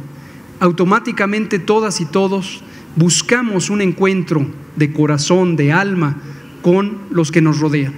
automáticamente todas y todos buscamos un encuentro de corazón, de alma, con los que nos rodean.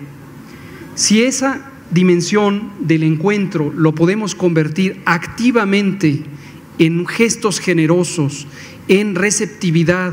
Si esa dimensión del encuentro lo podemos convertir activamente en gestos generosos, en receptividad,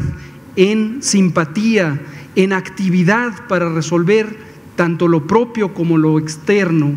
en simpatía, en actividad para resolver tanto lo propio como lo externo,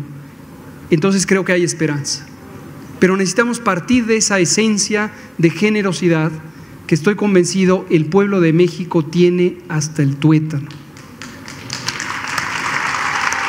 entonces creo que hay esperanza. Pero necesitamos partir de esa esencia de generosidad estoy convencido el pueblo de México tiene hasta el tuétano.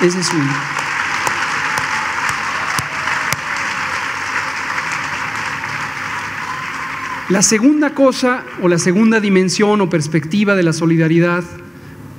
Ese es uno. La segunda cosa o la segunda dimensión o perspectiva de la solidaridad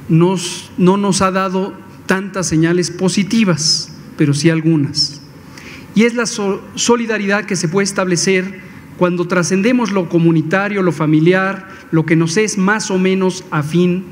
no nos ha dado tantas señales positivas, pero sí algunas. Y es la solidaridad que se puede establecer cuando trascendemos lo comunitario, lo familiar, lo que nos es más o menos afín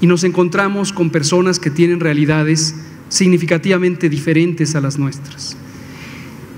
y nos encontramos con personas que tienen realidades significativamente diferentes a las nuestras.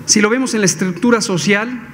Si lo vemos en la estructura social,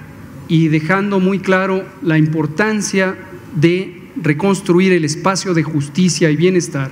y dejando muy claro la importancia de reconstruir el espacio de justicia y bienestar,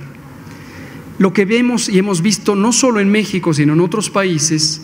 lo que vemos y hemos visto no solo en México, sino en otros países,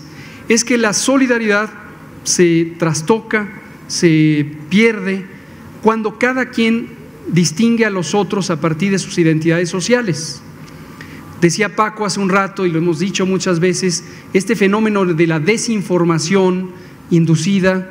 es que la solidaridad se trastoca, se pierde, cuando cada quien distingue a los otros a partir de sus identidades sociales. Decía Paco hace un rato, y lo hemos dicho muchas veces, este fenómeno de la desinformación inducida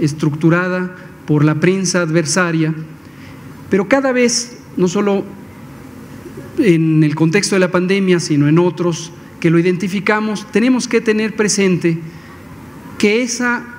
estructurada por la prensa adversaria, pero cada vez, no solo en el contexto de la pandemia, sino en otros que lo identificamos, tenemos que tener presente que esa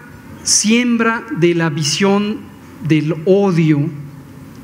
siembra de la visión del odio,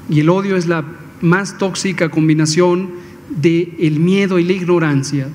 y el odio es la más tóxica combinación de el miedo y la ignorancia,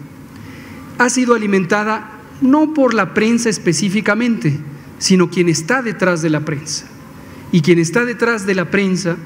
ha sido alimentada no por la prensa específicamente, sino quien está detrás de la prensa. Y quien está detrás de la prensa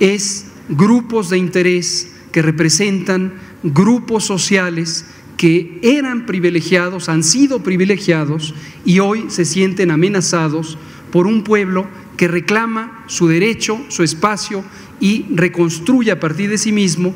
es grupos de interés que representan grupos sociales que eran privilegiados, han sido privilegiados y hoy se sienten amenazados por un pueblo que reclama su derecho, su espacio y reconstruye a partir de sí mismo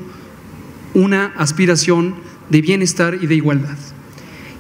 una aspiración de bienestar y de igualdad.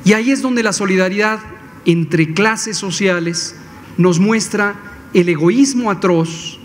Y ahí es donde la solidaridad entre clases sociales nos muestra el egoísmo atroz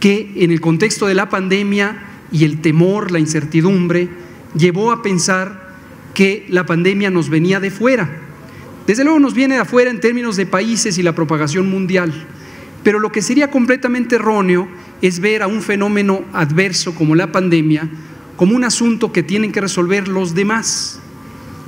que en el contexto de la pandemia y el temor, la incertidumbre, llevó a pensar que la pandemia nos venía de fuera. Desde luego nos viene de afuera en términos de países y la propagación mundial, pero lo que sería completamente erróneo es ver a un fenómeno adverso como la pandemia como un asunto que tienen que resolver los demás.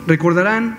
Recordarán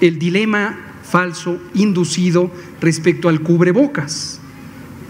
el dilema falso, inducido respecto al cubrebocas.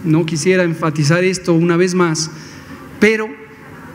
No quisiera enfatizar esto una vez más, pero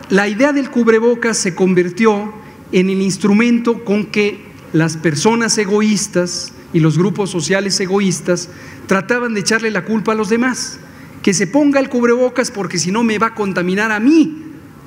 la idea del cubrebocas se convirtió en el instrumento con que las personas egoístas y los grupos sociales egoístas trataban de echarle la culpa a los demás. Que se ponga el cubrebocas porque si no me va a contaminar a mí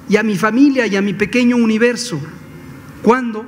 y a mi familia y a mi pequeño universo. Cuando,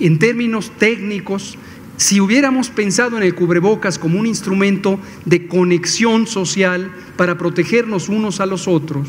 en términos técnicos, si hubiéramos pensado en el cubrebocas como un instrumento de conexión social para protegernos unos a los otros,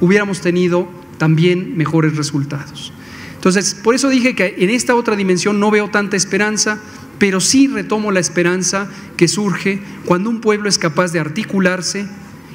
hubiéramos tenido también mejores resultados. Entonces, por eso dije que en esta otra dimensión no veo tanta esperanza, pero sí retomo la esperanza que surge cuando un pueblo es capaz de articularse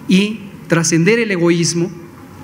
y trascender el egoísmo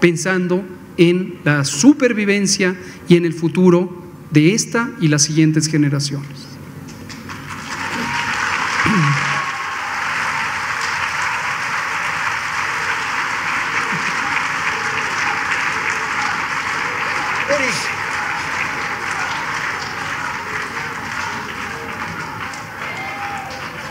pensando en la supervivencia y en el futuro de esta y las siguientes generaciones.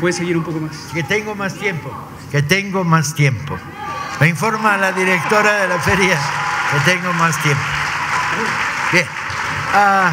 Que puede seguir un poco más. Que tengo más tiempo, que tengo más tiempo. Me informa la directora de la feria que tengo más tiempo. Bien. Uh,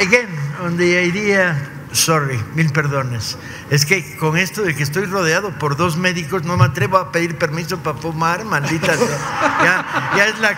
again, on the idea, sorry, mil perdones. Es que con esto de que estoy rodeado por dos médicos no me atrevo a pedir permiso para fumar, maldita sea. Ya, es la,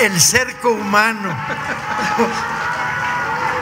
el, el, cerco humano.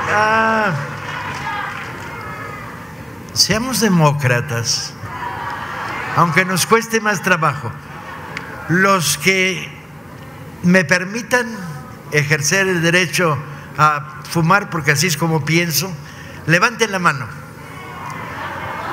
Ah, seamos demócratas aunque nos cueste más trabajo, los que me permitan ejercer el derecho a fumar, porque así es como pienso, levanten la mano.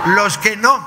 Los que no,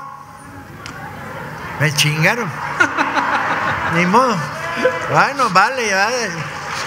me chingaron. Ni modo. Bueno, vale,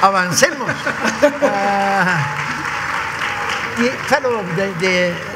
avancemos. claro,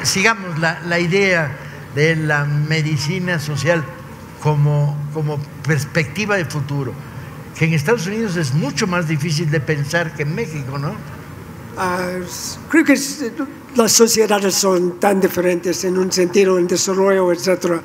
sigamos la, la, idea de la medicina social como, como perspectiva de futuro, que en Estados Unidos es mucho más difícil de pensar que en México, ¿no? Uh, creo que las sociedades son tan diferentes en un sentido, en desarrollo, etc.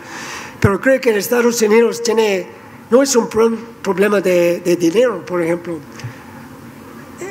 Pero creo que en Estados Unidos tiene, no es un problema de, de dinero, por ejemplo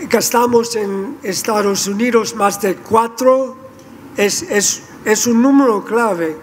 gastamos en Estados Unidos más de cuatro, es, es, es un número clave,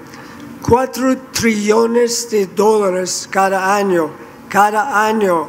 cuatro trillones de dólares cada año, cada año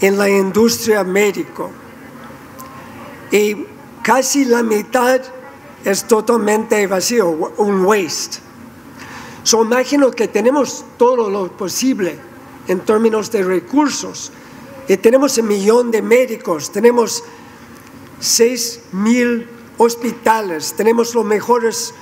en la industria médico. Y casi la mitad es totalmente vacío, un waste. So, imagino que tenemos todo lo posible en términos de recursos, y tenemos un millón de médicos, tenemos seis mil hospitales, tenemos los mejores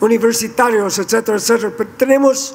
universitarios, etcétera, etcétera. Pero, tenemos,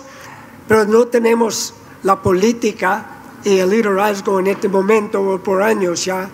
pero no tenemos la política y el liderazgo en este momento o por años ya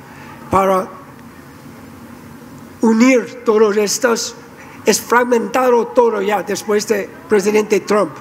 para unir todos estos. Es fragmentado todo ya después de presidente Trump.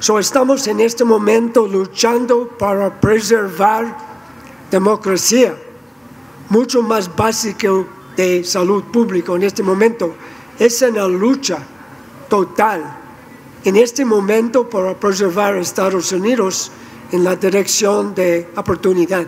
So, estamos en este momento luchando para preservar democracia, mucho más básico de salud pública en este momento, es una lucha total en este momento para preservar Estados Unidos en la dirección de oportunidad.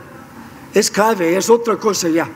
Es clave, es otra cosa ya.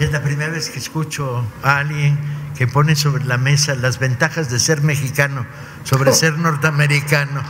Es la primera vez que escucho a alguien que pone sobre la mesa las ventajas de ser mexicano sobre ser norteamericano.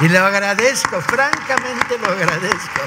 Y lo agradezco, francamente lo agradezco.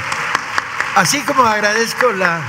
Así como agradezco la,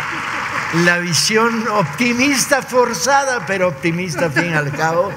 la visión optimista forzada, pero optimista al fin y al cabo,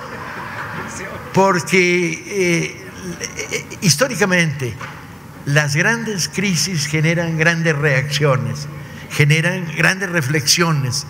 porque eh, históricamente las grandes crisis generan grandes reacciones, generan grandes reflexiones,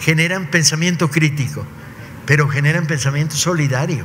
generan pensamiento crítico, pero generan pensamiento solidario.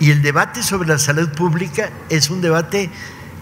Y el debate sobre la salud pública es un debate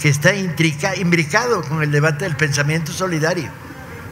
que está intrica, imbricado con el debate del pensamiento solidario.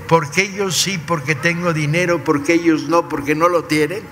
¿Por qué yo sí? Porque tengo dinero, porque ellos no, porque no lo tienen.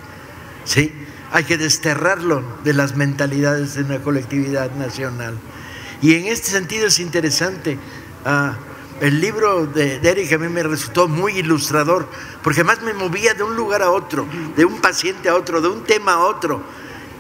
Sí, hay que desterrarlo de las mentalidades de una colectividad nacional. Y en este sentido es interesante. Ah, el libro de, de, Eric a mí me resultó muy ilustrador, porque además me movía de un lugar a otro, de un paciente a otro, de un tema a otro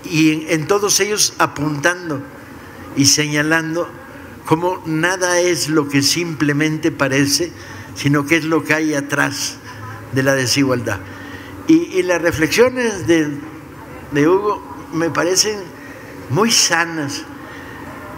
y en, todos ellos apuntando y señalando cómo nada es lo que simplemente parece, sino que es lo que hay atrás de la desigualdad. Y, las reflexiones de, de, Hugo me parecen muy sanas.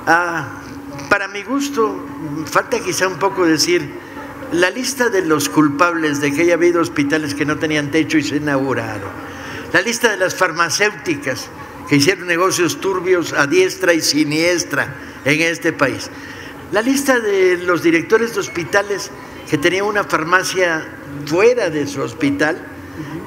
Ah, para mi gusto, falta quizá un poco decir, la lista de los culpables de que haya habido hospitales que no tenían techo y se inauguraron, la lista de las farmacéuticas que hicieron negocios turbios a diestra y siniestra en este país. La lista de los directores de hospitales que tenían una farmacia fuera de su hospital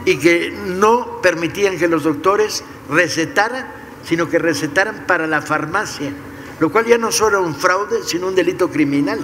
y que no permitían que los doctores recetaran, sino que recetaran para la farmacia, lo cual ya no solo un fraude, sino un delito criminal.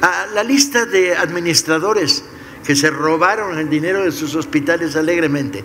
A la lista de administradores que se robaron el dinero de sus hospitales alegremente.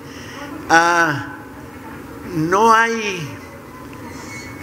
A no hay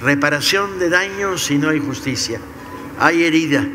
reparación de daños si no hay justicia. Hay herida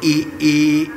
y,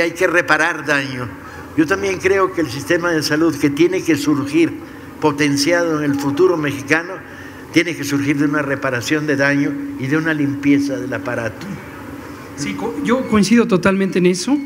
hay que reparar daño. Yo también creo que el sistema de salud que tiene que surgir potenciado en el futuro mexicano, tiene que surgir de una reparación de daño y de una limpieza del aparato. Sí, yo coincido totalmente en eso.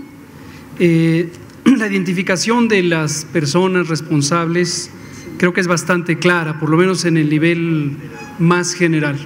Eh, la identificación de las personas responsables creo que es bastante clara, por lo menos en el nivel más general.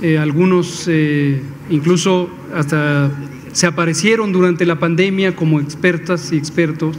Eh, algunos eh, incluso hasta se aparecieron durante la pandemia como expertas y expertos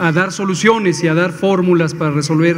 a dar soluciones y a dar fórmulas para resolver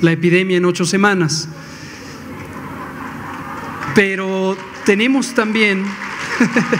la epidemia en ocho semanas. Pero tenemos también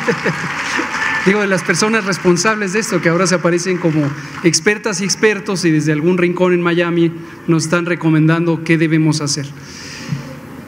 digo, de las personas responsables de esto, que ahora se aparecen como expertas y expertos y desde algún rincón en Miami nos están recomendando qué debemos hacer.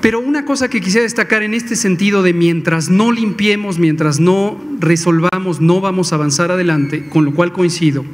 Pero una cosa que quisiera destacar en este sentido de mientras no limpiemos, mientras no resolvamos, no vamos a avanzar adelante, con lo cual coincido,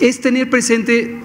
es tener presente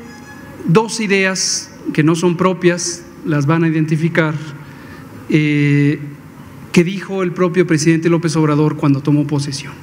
dos ideas que no son propias, las van a identificar, eh, que dijo el propio presidente López Obrador cuando tomó posesión.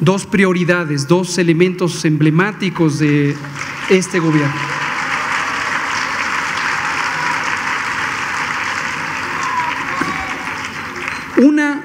Dos prioridades, dos elementos emblemáticos de este gobierno. Una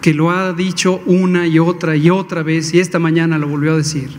que lo ha dicho una y otra y otra vez, y esta mañana lo volvió a decir,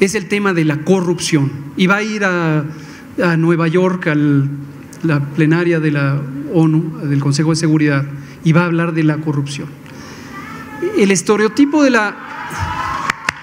es el tema de la corrupción. Y va a ir a, Nueva York, a la plenaria de la ONU, del Consejo de Seguridad, y va a hablar de la corrupción. El estereotipo de la...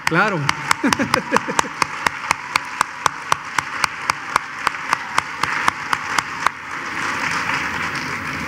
Claro.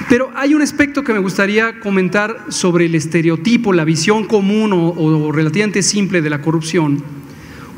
Pero hay un aspecto que me gustaría comentar sobre el estereotipo, la visión común o, relativamente simple de la corrupción,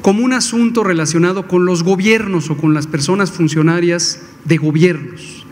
como un asunto relacionado con los gobiernos o con las personas funcionarias de gobiernos.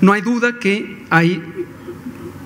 No hay duda que hay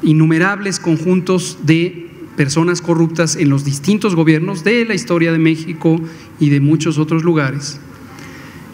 innumerables conjuntos de personas corruptas en los distintos gobiernos de la historia de México y de muchos otros lugares.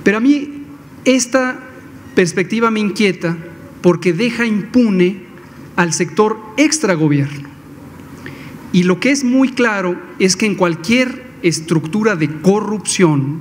Pero a mí esta perspectiva me inquieta porque deja impune al sector extragobierno. Y lo que es muy claro es que en cualquier estructura de corrupción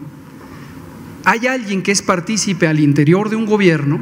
hay alguien que es partícipe al interior de un gobierno,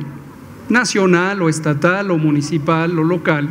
nacional o estatal o municipal o local,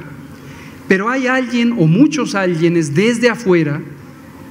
pero hay alguien o muchos alguienes desde afuera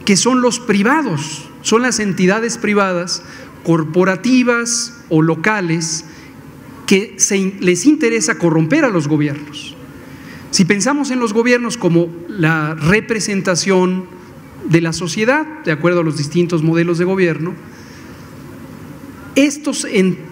que son los privados, son las entidades privadas, corporativas o locales, que les interesa corromper a los gobiernos. Si pensamos en los gobiernos como la representación de la sociedad, de acuerdo a los distintos modelos de gobierno, estos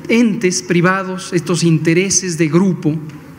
entes privados, estos intereses de grupo,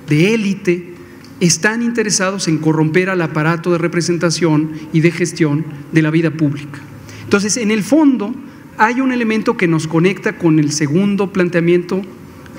de élite, están interesados en corromper al aparato de representación y de gestión de la vida pública. Entonces, en el fondo, hay un elemento que nos conecta con el segundo planteamiento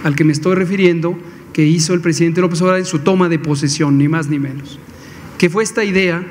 al que me estoy refiriendo que hizo el presidente López Obrador en su toma de posesión, ni más ni menos, que fue esta idea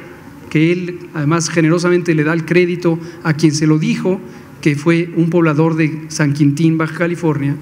que él además generosamente le da el crédito a quien se lo dijo, que fue un poblador de San Quintín, Baja California,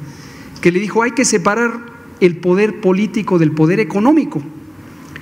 que le dijo hay que separar el poder político del poder económico.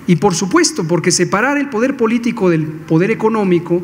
Y por supuesto, porque separar el poder político del poder económico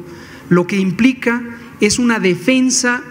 lo que implica es una defensa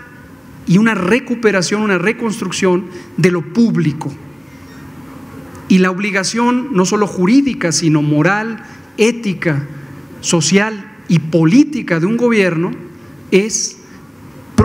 y una recuperación, una reconstrucción de lo público. Y la obligación no solo jurídica, sino moral, ética, social y política de un gobierno es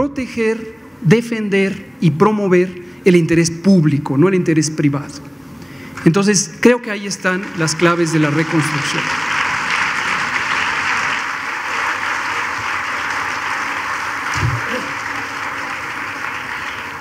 proteger, defender y promover el interés público, no el interés privado. Entonces, creo que ahí están las claves de la reconstrucción.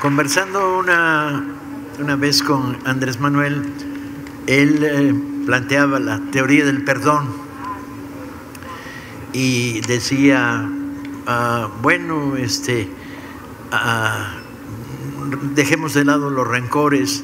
Conversando una, una vez con Andrés Manuel, él eh, planteaba la teoría del perdón y decía, ah, bueno, este, ah, dejemos de lado los rencores,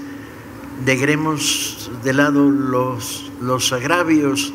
dejemos de lado los, los agravios,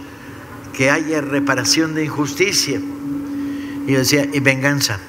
que haya reparación de injusticia. Y yo decía, y venganza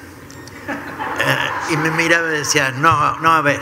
y me miraba y decía, no, no, a ver,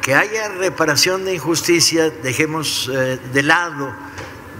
que haya reparación de injusticia, dejemos eh, de lado,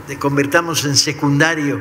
de, convirtamos en secundario.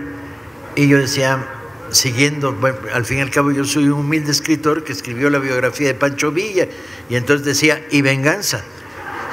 Y yo decía, siguiendo, bueno, al fin y al cabo yo soy un humilde escritor que escribió la biografía de Pancho Villa, y entonces decía, y venganza.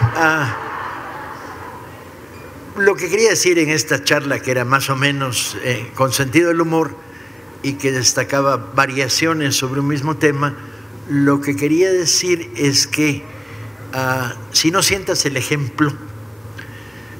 Ah, lo que quería decir en esta charla, que era más o menos eh, con sentido del humor y que destacaba variaciones sobre un mismo tema, lo que quería decir es que ah, si no sientas el ejemplo,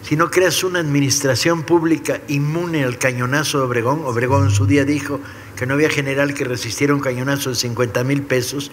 si no creas una administración pública inmune al cañonazo de Obregón, Obregón en su día dijo que no había general que resistiera un cañonazo de 50 mil pesos,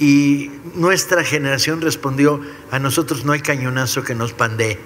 y nuestra generación respondió, a nosotros no hay cañonazo que nos pandee,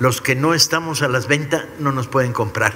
los que no estamos a las ventas no nos pueden comprar,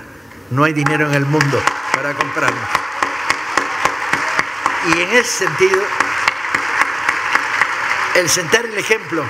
no hay dinero en el mundo para comprarnos. Y en ese sentido, el sentar el ejemplo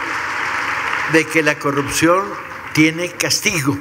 de que la corrupción tiene castigo,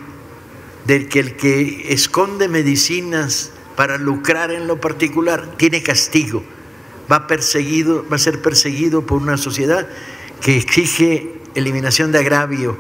de que el que esconde medicinas para lucrar en lo particular tiene castigo, va perseguido, va a ser perseguido por una sociedad que exige eliminación de agravio.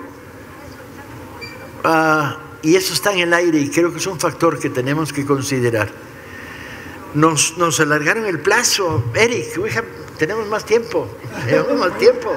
Ah, y eso está en el aire y creo que es un factor que tenemos que considerar. Nos, nos alargaron el plazo. Eric, tenemos más tiempo. Tenemos más tiempo.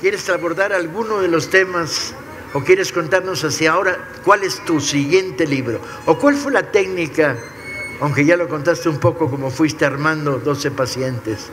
¿Quieres abordar alguno de los temas o quieres contarnos hacia ahora cuál es tu siguiente libro? ¿O cuál fue la técnica, aunque ya lo contaste un poco, como fuiste armando 12 pacientes?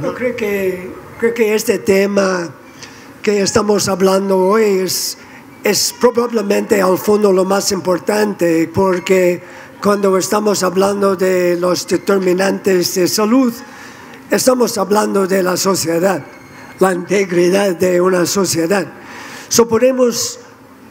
¿no? creo, que, que este tema que estamos hablando hoy es, es probablemente al fondo lo más importante porque cuando estamos hablando de los determinantes de salud, estamos hablando de la sociedad la integridad de una sociedad. So podemos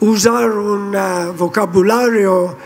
usar un uh, vocabulario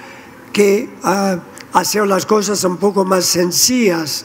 que uh, hacer las cosas un poco más sencillas,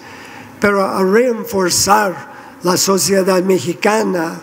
pero a reforzar la sociedad mexicana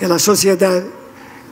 y la sociedad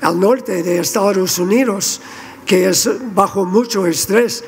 al norte de Estados Unidos, que es bajo mucho estrés.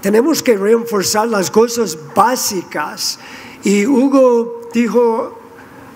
Tenemos que reforzar las cosas básicas. Y Hugo dijo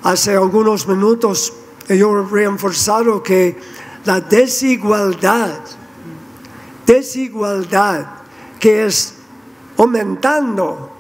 hace algunos minutos yo he que la desigualdad, desigualdad que es aumentando,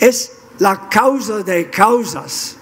es la causa de causas.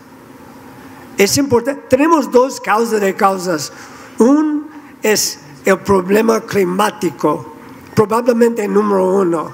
Es importante, tenemos dos causas de causas. Un es el problema climático, probablemente número uno.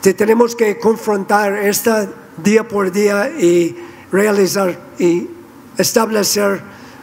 tenemos que confrontar esta día por día y realizar y establecer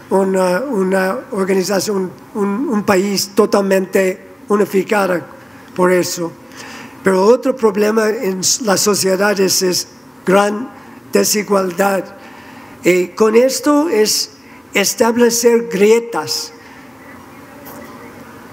una, una organización, un, un, país totalmente unificado por eso. Pero otro problema en las sociedades es gran desigualdad. Y con esto es establecer grietas,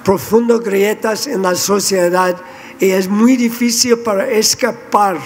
profundas grietas en la sociedad y es muy difícil para escapar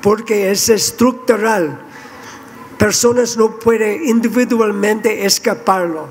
porque es estructural personas no pueden individualmente escaparlo.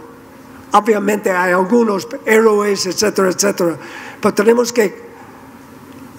Obviamente hay algunos héroes, etcétera, etcétera, pero tenemos que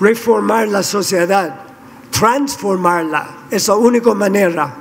reformar la sociedad, transformarla, es la única manera.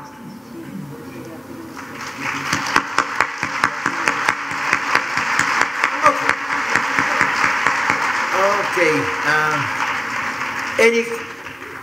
Ok, uh, Eric,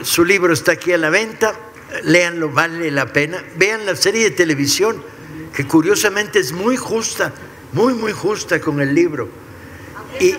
su libro está aquí a la venta léanlo, vale la pena. Vean la serie de televisión, que curiosamente es muy justa, muy, muy justa con el libro. Y,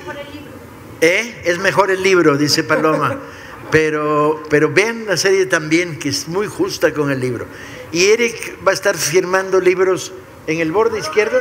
¿eh? Es mejor el libro, dice Paloma. Pero, pero vean la serie también, que es muy justa con el libro. Y Eric va a estar firmando libros en el borde izquierdo.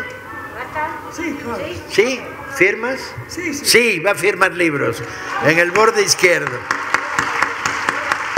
Sí, claro. ¿Sí? ¿Firmas? Sí, sí. Sí, va a firmar libros en el borde izquierdo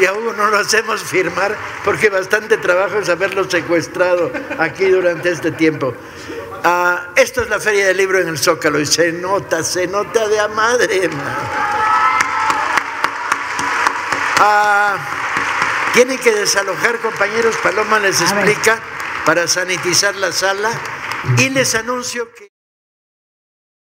y a Hugo no lo hacemos firmar porque bastante trabajo es haberlo secuestrado aquí durante este tiempo. Ah, esto es la Feria del Libro en el Zócalo y se nota, se nota de a madre. Ah, tienen que desalojar, compañeros. Paloma les explica para sanitizar la sala y les anuncio que...